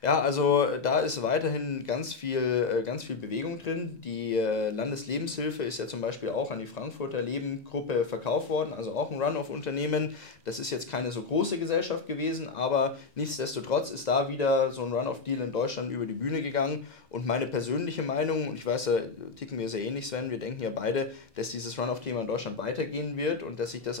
Ja, also da ist weiterhin ganz viel, äh, ganz viel Bewegung drin. Die äh, Landeslebenshilfe ist ja zum Beispiel auch an die Frankfurter Leben-Gruppe verkauft worden, also auch ein Run-off-Unternehmen. Das ist jetzt keine so große Gesellschaft gewesen, aber nichtsdestotrotz ist da wieder so ein Run-off-Deal in Deutschland über die Bühne gegangen. Und meine persönliche Meinung, und ich weiß, da ticken wir sehr ähnlich, Sven, wir denken ja beide, dass dieses Run-off-Thema in Deutschland weitergehen wird und dass sich das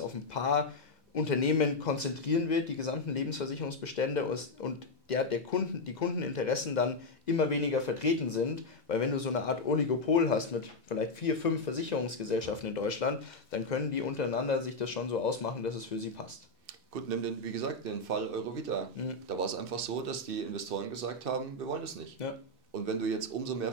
auf ein paar Unternehmen konzentrieren wird, die gesamten Lebensversicherungsbestände und der, der Kunden, die Kundeninteressen dann immer weniger vertreten sind, weil wenn du so eine Art Oligopol hast mit vielleicht vier, fünf Versicherungsgesellschaften in Deutschland, dann können die untereinander sich das schon so ausmachen, dass es für sie passt. Gut, nimm den, wie gesagt, den Fall Eurovita. Mhm. Da war es einfach so, dass die Investoren gesagt haben, wir wollen es nicht. Ja. Und wenn du jetzt umso mehr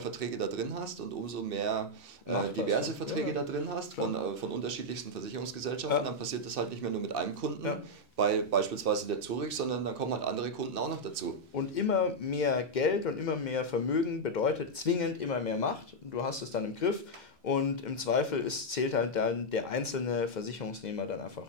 Verträge da drin hast und umso mehr äh, diverse. Verträge ja. da drin hast von, äh, von unterschiedlichsten Versicherungsgesellschaften, ja. dann passiert das halt nicht mehr nur mit einem Kunden, ja. bei beispielsweise der Zurich, sondern dann kommen halt andere Kunden auch noch dazu. Und immer mehr Geld und immer mehr Vermögen bedeutet zwingend immer mehr Macht. Du hast es dann im Griff und im Zweifel ist, zählt halt dann der einzelne Versicherungsnehmer dann einfach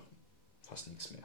fast nichts mehr.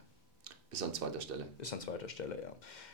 Ist an zweiter Stelle. Ist an zweiter Stelle, ja.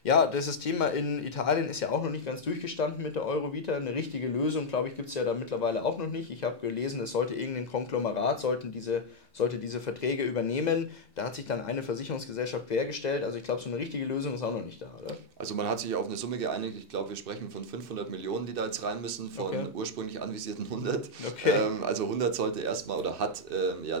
Ja, das Thema in Italien ist ja auch noch nicht ganz durchgestanden mit der Eurovita. Eine richtige Lösung, glaube ich, gibt es ja da mittlerweile auch noch nicht. Ich habe gelesen, es sollte irgendein Konglomerat, sollten diese, sollte diese Verträge übernehmen. Da hat sich dann eine Versicherungsgesellschaft quergestellt. Also ich glaube, so eine richtige Lösung ist auch noch nicht da, oder? Also man hat sich auf eine Summe geeinigt. Ich glaube, wir sprechen von 500 Millionen, die da jetzt rein müssen, von okay. ursprünglich anvisierten 100. Okay. Ähm, also 100 sollte erstmal oder hat ähm, ja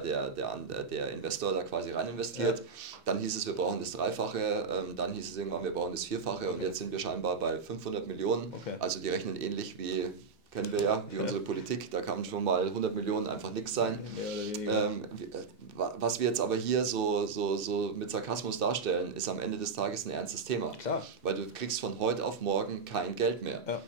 der, der, der Investor da quasi rein investiert. Ja. Dann hieß es, wir brauchen das Dreifache. Ähm, dann hieß es irgendwann, wir brauchen das Vierfache und jetzt sind wir scheinbar bei 500 Millionen. Okay. Also die rechnen ähnlich wie, kennen wir ja, wie ja. unsere Politik. Da kann schon mal 100 Millionen einfach nichts sein. Ähm, äh, was wir jetzt aber hier so, so, so mit Sarkasmus darstellen, ist am Ende des Tages ein ernstes Thema. Klar. Weil du kriegst von heute auf morgen kein Geld mehr. Ja.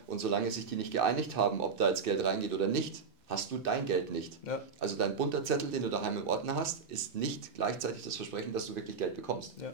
Und solange sich die nicht geeinigt haben, ob da jetzt Geld reingeht oder nicht, hast du dein Geld nicht. Ja. Also dein bunter Zettel, den du daheim im Ordner hast, ist nicht gleichzeitig das Versprechen, dass du wirklich Geld bekommst. Ja.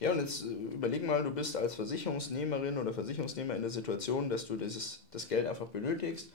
Ja, und jetzt äh, überleg mal, du bist als Versicherungsnehmerin oder Versicherungsnehmer in der Situation, dass du dieses, das Geld einfach benötigst.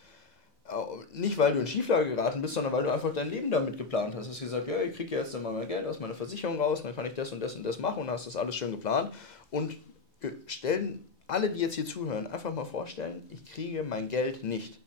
Nicht, weil du in Schieflage geraten bist, sondern weil du einfach dein Leben damit geplant hast. Du hast gesagt, ja, ich kriege jetzt mal mein Geld aus meiner Versicherung raus, dann kann ich das und das und das machen und hast das alles schön geplant. Und äh, stellen alle, die jetzt hier zuhören, einfach mal vorstellen, ich kriege mein Geld nicht.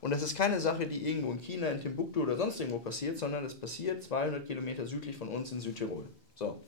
Und das ist keine Sache, die irgendwo in China, in Timbuktu oder sonst irgendwo passiert, sondern es passiert 200 Kilometer südlich von uns in Südtirol. So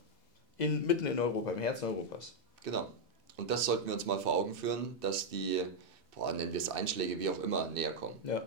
in, mitten in Europa, im Herzen Europas. Genau. Und das sollten wir uns mal vor Augen führen, dass die, boah, nennen wir es Einschläge, wie auch immer, näher kommen. Ja.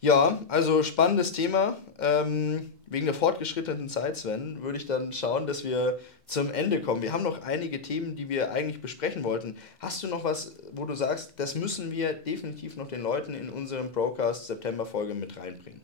Ja, also spannendes Thema. Ähm, wegen der fortgeschrittenen Zeit, Sven, würde ich dann schauen, dass wir zum Ende kommen. Wir haben noch einige Themen, die wir eigentlich besprechen wollten. Hast du noch was, wo du sagst, das müssen wir definitiv noch den Leuten in unserem Broadcast September-Folge mit reinbringen?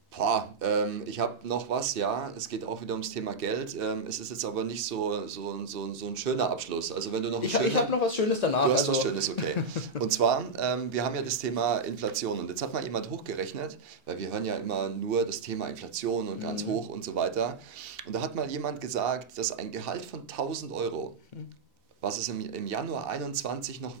Boah, ähm, ich habe noch was, ja. Es geht auch wieder ums Thema Geld. Ähm, es ist jetzt aber nicht so, so, so, so ein schöner Abschluss. Also wenn du noch ich, ich habe noch was Schönes danach. Du hast also. was Schönes, okay. Und zwar, ähm, wir haben ja das Thema Inflation. Und jetzt hat mal jemand hochgerechnet, weil wir hören ja immer nur das Thema Inflation und ganz mhm. hoch und so weiter. Und da hat mal jemand gesagt, dass ein Gehalt von 1000 Euro mhm was es im, im Januar 21 noch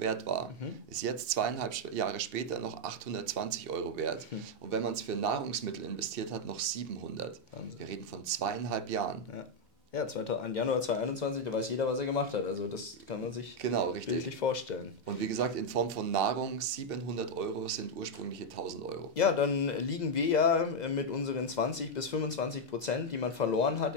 wert war, mhm. ist jetzt zweieinhalb Jahre später noch 820 Euro wert. Mhm. Und wenn man es für Nahrungsmittel investiert hat, noch 700. Wahnsinn. Wir reden von zweieinhalb Jahren. Ja. Ja, im Januar 2021, da weiß jeder, was er gemacht hat. Also das kann man sich genau, richtig. wirklich vorstellen. Und wie gesagt, in Form von Nahrung, 700 Euro sind ursprüngliche 1000 Euro. Ja, dann liegen wir ja mit unseren 20 bis 25 Prozent, die man verloren hat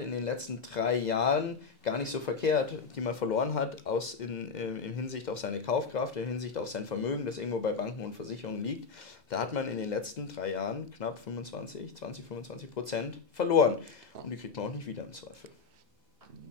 in den letzten drei Jahren, gar nicht so verkehrt, die man verloren hat aus in, äh, in Hinsicht auf seine Kaufkraft, in Hinsicht auf sein Vermögen, das irgendwo bei Banken und Versicherungen liegt. Da hat man in den letzten drei Jahren knapp 25, 20, 25 Prozent verloren. Und die kriegt man auch nicht wieder im Zweifel.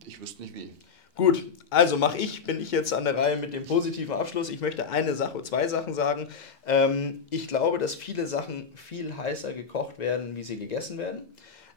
Ich wüsste nicht wie. Gut, also mache ich, bin ich jetzt an der Reihe mit dem positiven Abschluss. Ich möchte eine Sache, zwei Sachen sagen. Ähm, ich glaube, dass viele Sachen viel heißer gekocht werden, wie sie gegessen werden.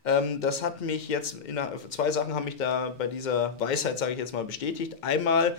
Ähm, das hat mich jetzt, in, zwei Sachen haben mich da bei dieser Weisheit, sage ich jetzt mal, bestätigt. Einmal,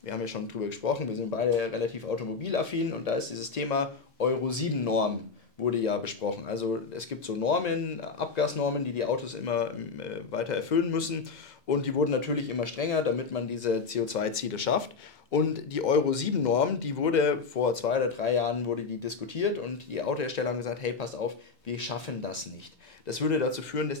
wir haben ja schon drüber gesprochen, wir sind beide relativ automobilaffin und da ist dieses Thema Euro 7 Norm wurde ja besprochen. Also es gibt so Normen, Abgasnormen, die die Autos immer äh, weiter erfüllen müssen und die wurden natürlich immer strenger, damit man diese CO2-Ziele schafft. Und die Euro 7 Norm, die wurde vor zwei oder drei Jahren wurde die diskutiert und die Autohersteller haben gesagt, hey, passt auf, wir schaffen das nicht. Das würde dazu führen, dass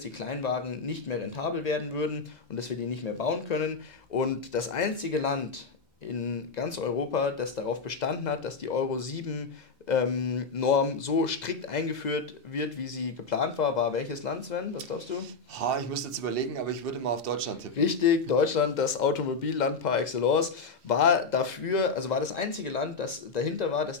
die Kleinwagen nicht mehr rentabel werden würden und dass wir die nicht mehr bauen können. Und das einzige Land in ganz Europa, das darauf bestanden hat, dass die Euro 7 ähm, Norm so strikt eingeführt wird, wie sie geplant war, war welches Land, Sven? Was glaubst du? Ha, ich müsste jetzt überlegen, aber ich würde mal auf Deutschland tippen. Richtig, Deutschland, das Automobilland par excellence, war dafür, also war das einzige Land, das dahinter war, dass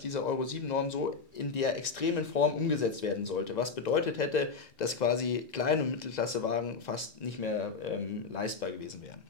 diese Euro 7 Norm so in der extremen Form umgesetzt werden sollte. Was bedeutet hätte, dass quasi Klein- und Mittelklassewagen fast nicht mehr ähm, leistbar gewesen wären.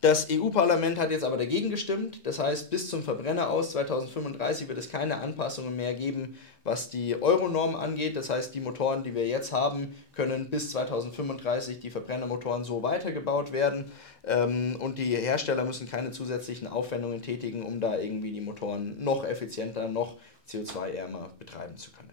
Das EU-Parlament hat jetzt aber dagegen gestimmt. Das heißt, bis zum Verbrenner aus 2035 wird es keine Anpassungen mehr geben, was die Euronorm angeht. Das heißt, die Motoren, die wir jetzt haben, können bis 2035 die Verbrennermotoren so weitergebaut werden. Ähm, und die Hersteller müssen keine zusätzlichen Aufwendungen tätigen, um da irgendwie die Motoren noch effizienter, noch CO2-ärmer betreiben zu können.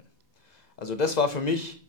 Also das war für mich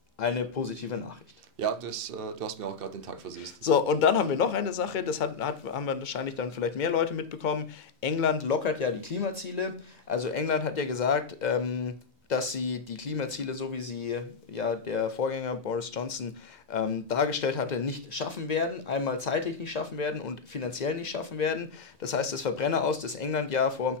eine positive Nachricht. Ja, das, äh, du hast mir auch gerade den Tag versüßt. So, und dann haben wir noch eine Sache, das hat, hat, haben wir wahrscheinlich dann vielleicht mehr Leute mitbekommen. England lockert ja die Klimaziele. Also England hat ja gesagt, ähm, dass sie die Klimaziele, so wie sie ja der Vorgänger Boris Johnson ähm, dargestellt hatte, nicht schaffen werden, einmal zeitlich nicht schaffen werden und finanziell nicht schaffen werden. Das heißt, das Verbrenner aus, das England ja vor ein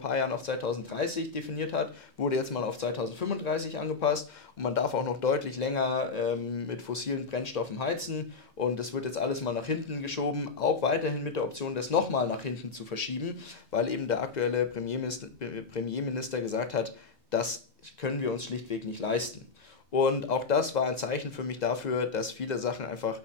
paar Jahren auf 2030 definiert hat, wurde jetzt mal auf 2035 angepasst und man darf auch noch deutlich länger ähm, mit fossilen Brennstoffen heizen und das wird jetzt alles mal nach hinten geschoben, auch weiterhin mit der Option, das nochmal nach hinten zu verschieben, weil eben der aktuelle Premierminister, Premierminister gesagt hat, das können wir uns schlichtweg nicht leisten. Und auch das war ein Zeichen für mich dafür, dass viele Sachen einfach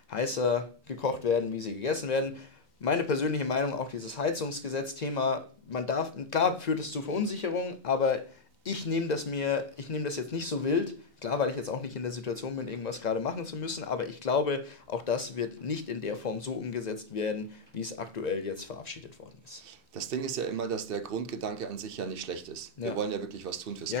heißer gekocht werden, wie sie gegessen werden. Meine persönliche Meinung, auch dieses Heizungsgesetz-Thema, man darf, klar führt es zu Verunsicherung, aber ich nehme das mir, ich nehme das jetzt nicht so wild. Klar, weil ich jetzt auch nicht in der Situation bin, irgendwas gerade machen zu müssen, aber ich glaube, auch das wird nicht in der Form so umgesetzt werden, wie es aktuell jetzt verabschiedet worden ist. Das Ding ist ja immer, dass der Grundgedanke an sich ja nicht schlecht ist. Ja. Wir wollen ja wirklich was tun fürs ja,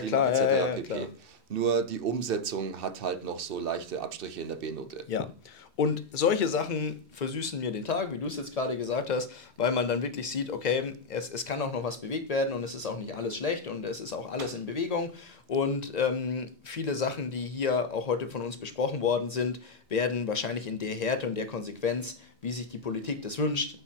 Klima etc. Ja, pp. Nur die Umsetzung hat halt noch so leichte Abstriche in der B-Note. Ja. Und solche Sachen versüßen mir den Tag, wie du es jetzt gerade gesagt hast, weil man dann wirklich sieht, okay, es, es kann auch noch was bewegt werden und es ist auch nicht alles schlecht und es ist auch alles in Bewegung. Und ähm, viele Sachen, die hier auch heute von uns besprochen worden sind, werden wahrscheinlich in der Härte und der Konsequenz, wie sich die Politik das wünscht,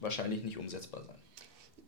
wahrscheinlich nicht umsetzbar sein.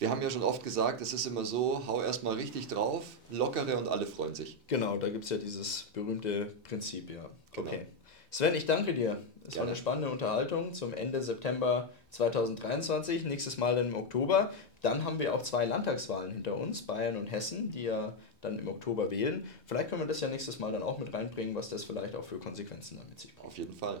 Wir haben ja schon oft gesagt, es ist immer so, hau erstmal richtig drauf, lockere und alle freuen sich. Genau, da gibt es ja dieses berühmte Prinzip, ja. Genau. Okay. Sven, ich danke dir. Es war eine spannende Unterhaltung zum Ende September 2023. Nächstes Mal dann im Oktober. Dann haben wir auch zwei Landtagswahlen hinter uns, Bayern und Hessen, die ja dann im Oktober wählen. Vielleicht können wir das ja nächstes Mal dann auch mit reinbringen, was das vielleicht auch für Konsequenzen damit sich bringt. Auf jeden Fall.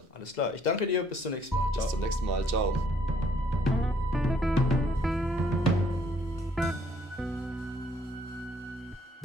Alles klar. Ich danke dir. Bis zum nächsten Mal. Ciao. Bis zum nächsten Mal. Ciao.